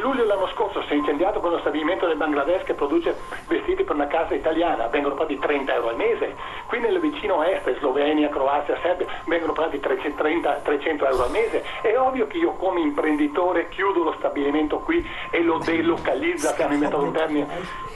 luglio dell'anno scorso si è incendiato quello stabilimento del Bangladesh che produce vestiti per una casa italiana, vengono pagati 30 euro al mese. Qui nel vicino est, Slovenia, Croazia, Serbia, vengono pagati 330, 300 euro al mese. È ovvio che io come imprenditore chiudo lo stabilimento qui e lo delocalizzo, hanno inventato un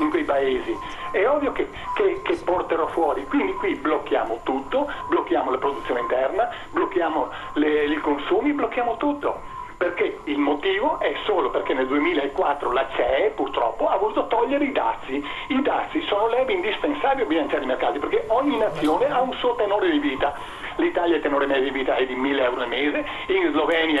in quei paesi. È ovvio che, che- che porterò fuori. Quindi qui blocchiamo tutto, blocchiamo la produzione interna, blocchiamo le- i consumi, blocchiamo tutto. Perché il motivo è solo perché nel 2004 la CE purtroppo ha voluto togliere i dazi. I dazi sono leve indispensabili a bilanciare i mercati perché ogni nazione ha un suo tenore di vita. L'Italia il tenore medio di vita è di 1000 euro al mese, in Slovenia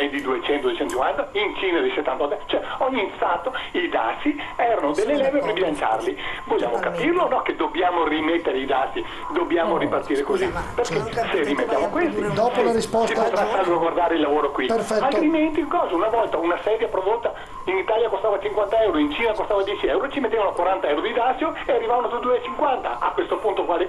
è di 200-250, in Cina è di 78, cioè ogni Stato i dazi erano delle leve per bilanciarli. Vogliamo capirlo o no che dobbiamo rimettere i dazi, dobbiamo ripartire così? Perché se rimettiamo questi Dopo la si risposta- potrà salvaguardare il lavoro qui. Perfetto. Altrimenti cosa? Una volta una sedia prodotta in Italia costava 50 euro, in Cina costava 10 euro, ci mettevano 40 euro di dazio e arrivavano su 2,50. A questo punto quale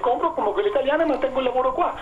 compro? Come quelle italiane mantengo il lavoro qua.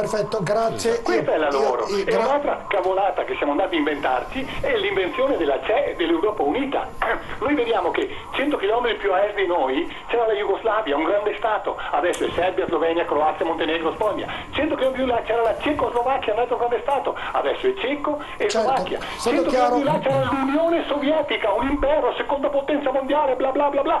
Perfetto, grazie. Questa Io- è la io- loro. io- E un'altra cavolata che siamo andati a inventarci è l'invenzione della CE, dell'Europa Unita. Noi vediamo che 100 km più a est di noi c'era la Jugoslavia, un grande Stato. Adesso è Serbia, Slovenia, Croazia, Montenegro, Spagna. 100 km più là c'era la Cecoslovacchia, un altro grande Stato. Adesso è Ceco e Certo, Slovacchia. essendo 100 km più là c'era l'Unione Sovietica, un impero, seconda potenza mondiale, bla bla bla bla.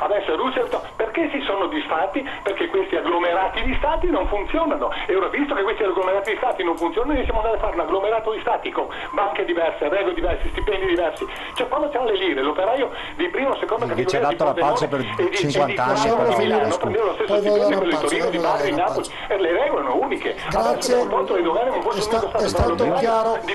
Adesso è Russia. Perché si sono disfatti? Perché questi agglomerati di stati non funzionano. E ora visto che questi agglomerati di stati non funzionano, noi siamo andati a fare un agglomerato di stati con banche diverse, regole diverse, stipendi diversi. Cioè quando c'erano le lire, l'operaio di prima o seconda Che ci ha categoria di dato la pace per e di- 50 e di anni, di va Milano, bene, prendevano lo stesso stipendio per pace, Torino, di Bari, di Napoli. E le regole erano uniche. Grazie. È, sta- è stato chiaro. Di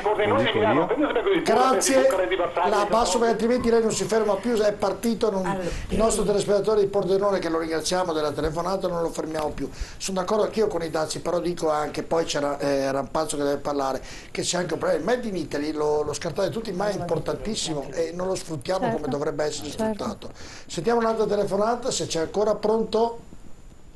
di Grazie, di di la di passo perché altrimenti lei non si ferma più, è partito, non- il nostro telespettatore di Pordenone che lo ringraziamo della telefonata non lo fermiamo più. Sono d'accordo anch'io con i dazi, però dico anche, poi c'era eh, Rampazzo che deve parlare, che c'è anche un problema. Il Made in Italy lo, lo scartate tutti, ma è importantissimo e non lo sfruttiamo come Certo, dovrebbe essere certo. sfruttato. Sentiamo un'altra telefonata, se c'è ancora pronto.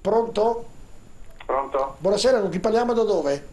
Pronto? Pronto? Buonasera, con chi parliamo da dove?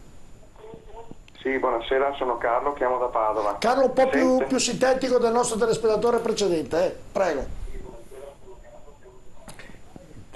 Sì, buonasera, sono Carlo, chiamo da Padova. Carlo un po' più, più sintetico del nostro telespettatore precedente, eh? prego.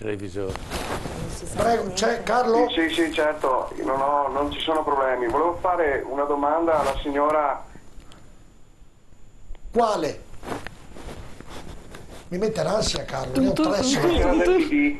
Televisore. Prego, c'è Carlo? Sì, sì, certo, non, ho- non ci sono problemi. Volevo fare una domanda alla signora Quale? Mi mette l'ansia Carlo, ne ho tre signore.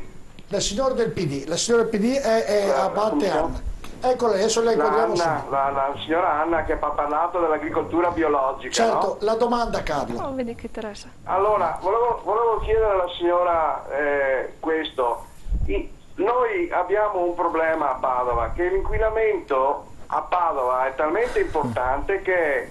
La signora del PD, la signora del PD è, è Abate Anna. Eccola, adesso la La, inquadriamo la, la signora Anna che ha parlato dell'agricoltura biologica, Certo, no? la domanda Carlo. Oh, vedi che interessa. Allora, volevo, volevo chiedere alla signora eh, questo. I- noi abbiamo un problema a Padova, che l'inquinamento a Padova è talmente importante che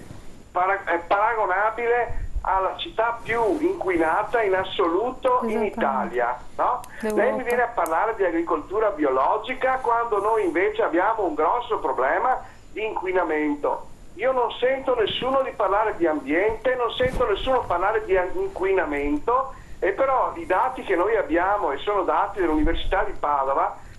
para- è paragonabile alla città più inquinata in assoluto in Italia. No? Lei mi viene a parlare di agricoltura biologica quando noi invece abbiamo un grosso problema di inquinamento. Io non sento nessuno di parlare di ambiente, non sento nessuno parlare di inquinamento e però i dati che noi abbiamo e sono dati dell'Università di Padova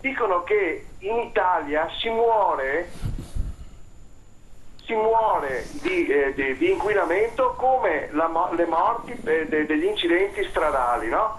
dicono che in Italia si muore si muore di, eh, di- di inquinamento come la le morti eh, de- degli incidenti stradali, no?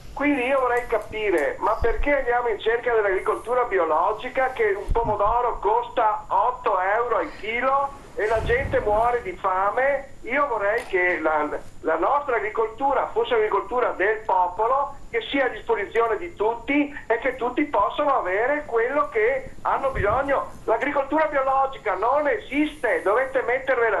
Quindi io vorrei capire, ma perché andiamo in cerca dell'agricoltura biologica che un pomodoro costa 8 euro al chilo e la gente muore di fame? Io vorrei che la, la nostra agricoltura fosse agricoltura del popolo, che sia a disposizione di tutti e che tutti possano avere quello che hanno bisogno. L'agricoltura biologica non esiste, dovete mettervela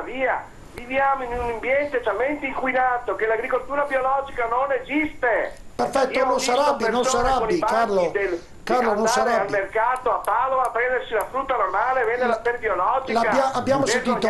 via. Viviamo in un ambiente talmente inquinato che l'agricoltura biologica non esiste. Perfetto, non s'arrabbi, non banchi Carlo. del- Carlo, non andare s'arrabbi. al mercato a Padova a prendersi la frutta normale venderla per biologica. L'abbia- abbiamo sentito,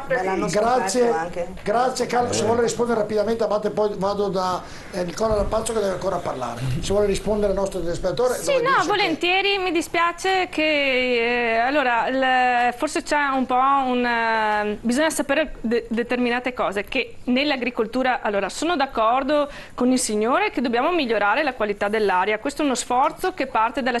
grazie, grazie Carlo, se vuole rispondere rapidamente Abate poi vado da eh, Nicola Rampazzo che deve ancora parlare, se vuole rispondere al nostro telespettatore Sì, no, volentieri, mi dispiace che eh, allora il- forse c'è un po' un eh, bisogna sapere de- determinate cose che nell'agricoltura allora sono d'accordo con il signore che dobbiamo migliorare la qualità dell'aria, questo è uno sforzo che parte dalla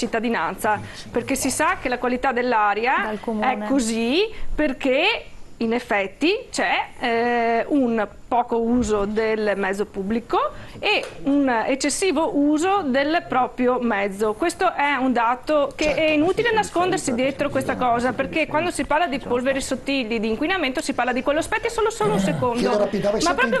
cittadinanza, perché si sa che la qualità dell'aria è così perché in effetti c'è eh, un poco uso del mezzo pubblico e un eccessivo uso del proprio mezzo. Questo è un dato che è inutile nascondersi dietro questa cosa perché quando si parla di polveri sottili, di inquinamento, si parla di quello. Aspetti solo, solo un secondo, ma proprio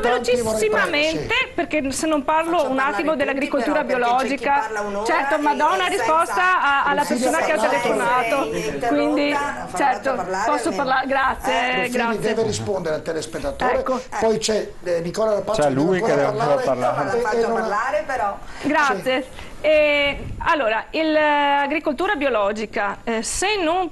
velocissimamente perché se non parlo un attimo dell'agricoltura biologica, certo, ma do una risposta alla persona che ha telefonato. Quindi, certo, posso parlare, grazie, Rufini grazie. deve rispondere al telespettatore Ecco. poi c'è eh, Nicola che deve lui che deve ancora parlare. L'ha e- e non parlare però. Grazie. Eh, allora, il- l'agricoltura biologica, eh, se non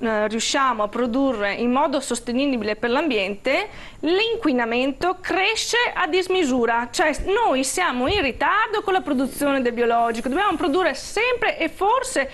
eh, riusciamo a produrre in modo sostenibile per l'ambiente, l'inquinamento cresce a dismisura, cioè noi siamo in ritardo con la produzione del biologico, dobbiamo produrre sempre e forse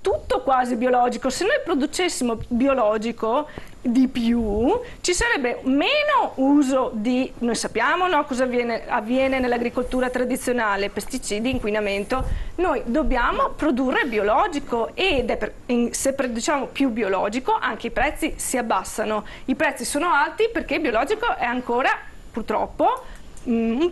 tutto quasi biologico. Se noi producessimo biologico di più, ci sarebbe meno uso di, noi sappiamo no, cosa avviene, avviene nell'agricoltura tradizionale, pesticidi, inquinamento, noi dobbiamo produrre biologico ed è per- in- se produciamo più biologico anche i prezzi si abbassano. I prezzi sono alti perché il biologico è ancora purtroppo un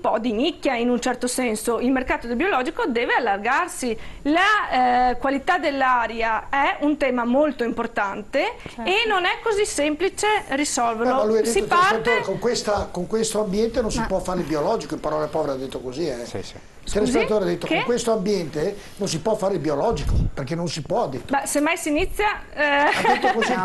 po' di nicchia in un certo senso. Il mercato del biologico deve allargarsi. La eh, qualità dell'aria è un tema molto importante e non è così semplice Beh, ma risolverlo. lui ha detto si parte con, questa- con questo ambiente non si Ma- può fare il biologico, in parole povere ha detto così. Eh. Il Scusi? Telespettatore ha detto Che? con questo ambiente non si può fare il biologico, perché non si può, ha detto. Beh, se mai si inizia, detto così eh,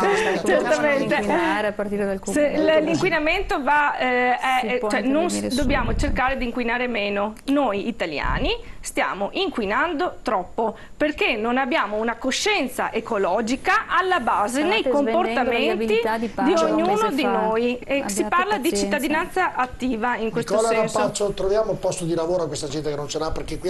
telespettatore. certamente. inquinare a partire dal Se comune. l- l'inquinamento va, eh, è- cioè, non dobbiamo cercare di inquinare meno. Noi italiani stiamo inquinando troppo perché non abbiamo una coscienza ecologica alla base nei State la comportamenti di di ognuno di fa. noi e si parla di pazienza. cittadinanza attiva in questo Nicola senso. Rampazzo, troviamo un posto di lavoro a questa gente che non l'ha perché qui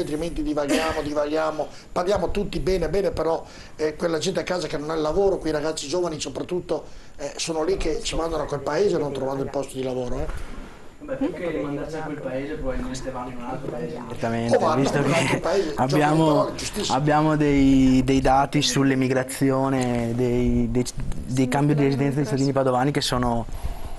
altrimenti divaghiamo, divaghiamo, parliamo tutti bene, bene, però eh, quella gente a casa che non ha il lavoro, quei ragazzi giovani soprattutto, eh, sono lì che ci mandano a quel paese non trovando il posto di lavoro. eh. Beh, più che mandarci a quel paese, probabilmente vanno in un altro paese. Esattamente, visto in un altro che paese, abbiamo, abbiamo dei, dei dati sull'emigrazione, dei, dei, dei cambi di residenza dei cittadini padovani che sono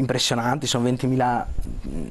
impressionanti, sono 20.000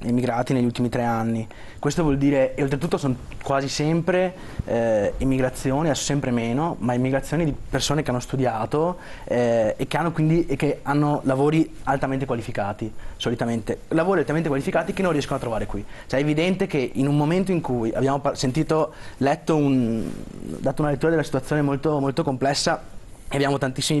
emigrati negli ultimi tre anni. Questo vuol dire, e oltretutto sono quasi sempre eh, immigrazioni, adesso sempre meno, ma immigrazioni di persone che hanno studiato eh, e che hanno quindi e che hanno lavori altamente qualificati, solitamente. Lavori altamente qualificati che non riescono a trovare qui. Cioè è evidente che in un momento in cui abbiamo sentito, letto un, dato una lettura della situazione molto, molto complessa abbiamo tantissimi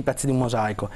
pezzi di un mosaico.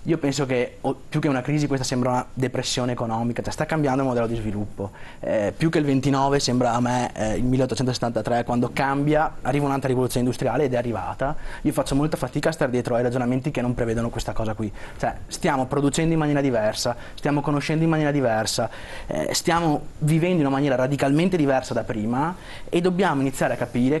Io penso che più che una crisi questa sembra una depressione economica, cioè sta cambiando il modello di sviluppo. Eh, più che il 29 sembra a me eh, il 1873 quando cambia, arriva un'altra rivoluzione industriale ed è arrivata. Io faccio molta fatica a stare dietro ai ragionamenti che non prevedono questa cosa qui. Cioè stiamo producendo in maniera diversa, stiamo conoscendo in maniera diversa, eh, stiamo vivendo in una maniera radicalmente diversa da prima e dobbiamo iniziare a capire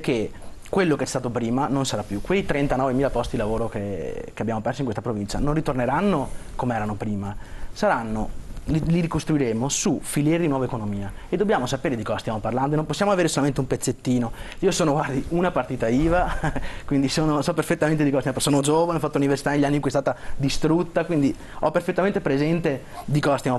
che quello che è stato prima non sarà più. Quei 39.000 posti di lavoro che, che, abbiamo perso in questa provincia non ritorneranno come erano prima, saranno, li, li, ricostruiremo su filiere di nuova economia e dobbiamo sapere di cosa stiamo parlando, non possiamo avere solamente un pezzettino. Io sono, guardi, una partita IVA, quindi sono, so perfettamente di cosa stiamo parlando, sono giovane, ho fatto università negli anni in cui è stata distrutta, quindi ho perfettamente presente di cosa stiamo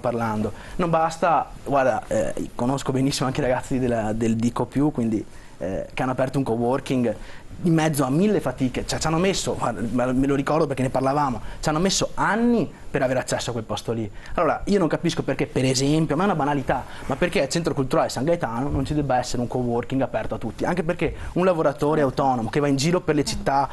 parlando. Non basta, guarda, eh, conosco benissimo anche i ragazzi della, del Dico Più, quindi eh, che hanno aperto un coworking in mezzo a mille fatiche, cioè ci hanno messo, me lo ricordo perché ne parlavamo, ci hanno messo anni per avere accesso a quel posto lì. Allora io non capisco perché, per esempio, ma è una banalità, ma perché al centro culturale San Gaetano non ci debba essere un coworking aperto a tutti, anche perché un lavoratore autonomo che va in giro per le città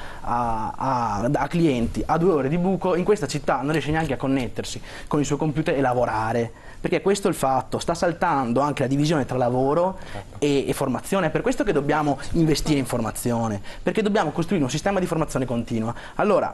a, a, a clienti a due ore di buco, in questa città non riesce neanche a connettersi con il suo computer e lavorare perché questo è il fatto, sta saltando anche la divisione tra lavoro e, e, formazione, è per questo che dobbiamo investire in formazione, perché dobbiamo costruire un sistema di formazione continua. Allora,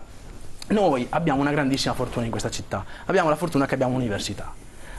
noi abbiamo una grandissima fortuna in questa città, abbiamo la fortuna che abbiamo un'università,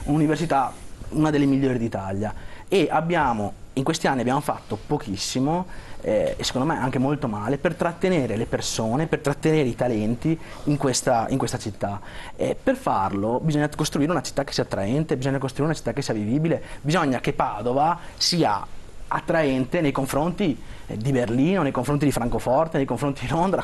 un'università una delle migliori d'Italia e abbiamo, in questi anni abbiamo fatto pochissimo eh, e secondo me anche molto male, per trattenere le persone, per trattenere i talenti in questa, in questa città. E per farlo bisogna costruire una città che sia attraente, bisogna costruire una città che sia vivibile, bisogna che Padova sia attraente nei confronti eh, di Berlino, nei confronti di Francoforte, nei confronti di Londra.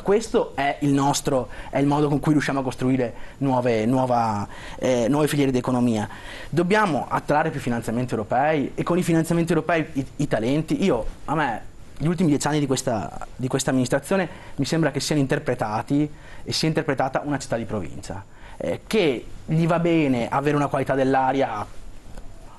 Questo è il nostro, è il modo con cui riusciamo a costruire nuove, nuova, eh, nuove filiere di economia. Dobbiamo attrarre più finanziamenti europei e con i finanziamenti europei i, i talenti. Io, a me gli ultimi dieci anni di questa, di questa, amministrazione mi sembra che siano interpretati e sia interpretata una città di provincia, eh, che gli va bene avere una qualità dell'aria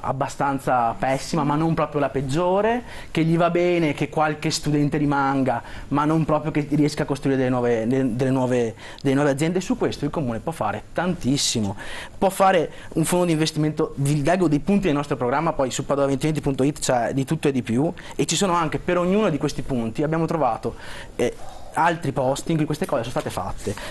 abbastanza pessima, ma non proprio la peggiore, che gli va bene che qualche studente rimanga, ma non proprio che riesca a costruire delle nuove, delle nuove, delle nuove aziende. Su questo il Comune può fare tantissimo, può fare un fondo di investimento, vi leggo dei punti del nostro programma, poi su padova2020.it c'è di tutto e di più, e ci sono anche per ognuno di questi punti, abbiamo trovato... Eh, altri posti in cui queste cose sono state fatte.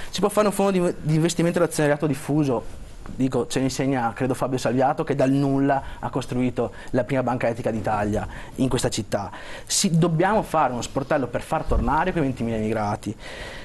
Si può fare un fondo di, di investimento dell'azionariato diffuso dico, ce ne insegna credo Fabio Salviato che dal nulla ha costruito la prima banca etica d'Italia in questa città. Si, dobbiamo fare uno sportello per far tornare quei 20.000 immigrati.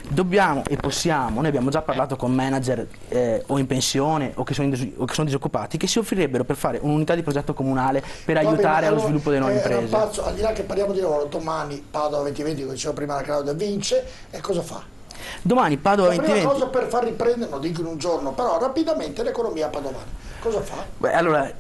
Dobbiamo e possiamo, noi abbiamo già parlato con manager eh, o in pensione o che, sono, o che, sono, disoccupati, che si offrirebbero per fare un'unità di progetto comunale per Va aiutare allo sviluppo delle nuove eh, imprese. Rampazzo, al di là che parliamo di lavoro, domani Padova 2020, come dicevo prima la Claudia, vince e cosa fa? Domani Padova 2020. La prima cosa per far riprendere, non dico in un giorno, però rapidamente l'economia padovana. Cosa fa? Beh, allora,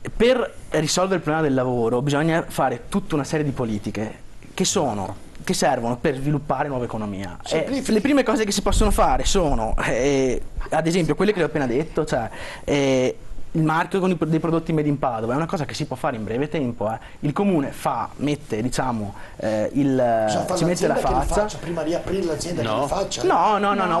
per risolvere il problema del lavoro bisogna fare tutta una serie di politiche che sono che servono per sviluppare nuova economia. Eh, le prime cose che si possono fare sono, eh, ad esempio, quelle che ho appena detto, cioè eh, il marchio con i, dei prodotti made in Padova è una cosa che si può fare in breve tempo. Eh. Il comune fa, mette, diciamo, eh, il, ci mette la faccia. faccia. Prima di aprire l'azienda no. che faccia. No, no, no, no, no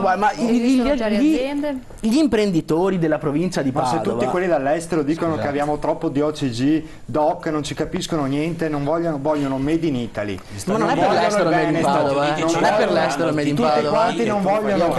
guarda, ma gli, gli, gli, gli, imprenditori della provincia di Padova. Ma se tutti quelli dall'estero dicono Scusate. che abbiamo troppo di OCG, DOC, non ci capiscono niente, non vogliono, vogliono made in Italy. Ma non, non è per l'estero made in Padova, eh. non è per l'estero made in Padova. Tutti quanti non vogliono.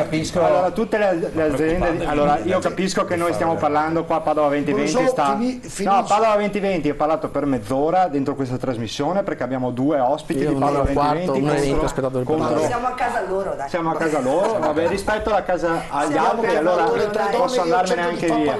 Allora, tutte le, le aziende. Allora, io capisco che noi stiamo parlando qua a Padova Padova 2020 sta... Fini, no, Padova 2020 ho parlato per mezz'ora dentro questa trasmissione perché abbiamo due ospiti Io di Padova 2020 quarto, contro, contro... siamo a casa loro dai. siamo a casa loro vabbè rispetto alla casa agli siamo altri allora posso andarmene anche via.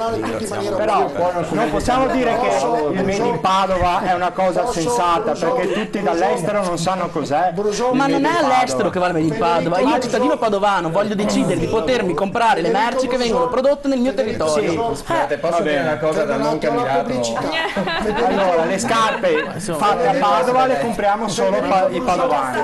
però non possiamo dire che il Made in Padova è una cosa sensata perché tutti dall'estero non sanno cos'è ma non è all'estero che va il Made in Padova. Io cittadino padovano voglio decidere di potermi comprare le merci che vengono prodotte nel mio territorio. Scusate posso bene. una cosa da non candidato. Allora, le scarpe fatte a Padova le compriamo solo pa- i padovani.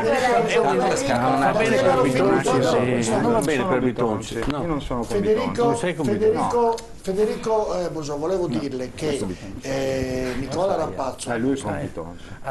Non va bene per Bitonci, non va bene per Bitonci. Io non sono con Federico, Non sei con Federico, Federico eh, Boso, volevo dirle che eh, Nicola Rampazzo, Eh,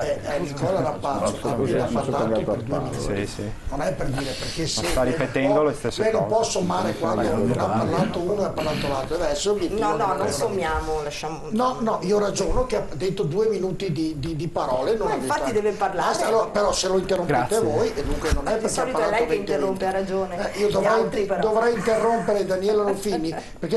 eh, eh, Nicola Rampazzo ha appena parlato per due minuti. Sì, sì. Non è per dire perché se sta ripetendo le stesse lei non cose. può sommare quando ha parlato uno e ha parlato l'altro. Deve essere obiettivo. No, no, non sommiamo, lasciamo... No, no, io ragiono che ha detto due minuti di, di- di parole. Non Ma infatti deve parlare. Basta, allora, però se lo interrompete Grazie. voi, e dunque non è Di perché ha solito è lei che 20 interrompe, ha ragione. eh, io dovrei, dovrei interrompere Daniela Ruffini perché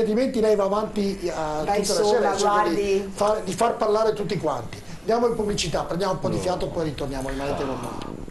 altrimenti lei va avanti a Dai, tutta la insomma, sera di, far- di far parlare tutti quanti. Andiamo in pubblicità, prendiamo un po' di fiato e poi ritorniamo, rimanete con noi.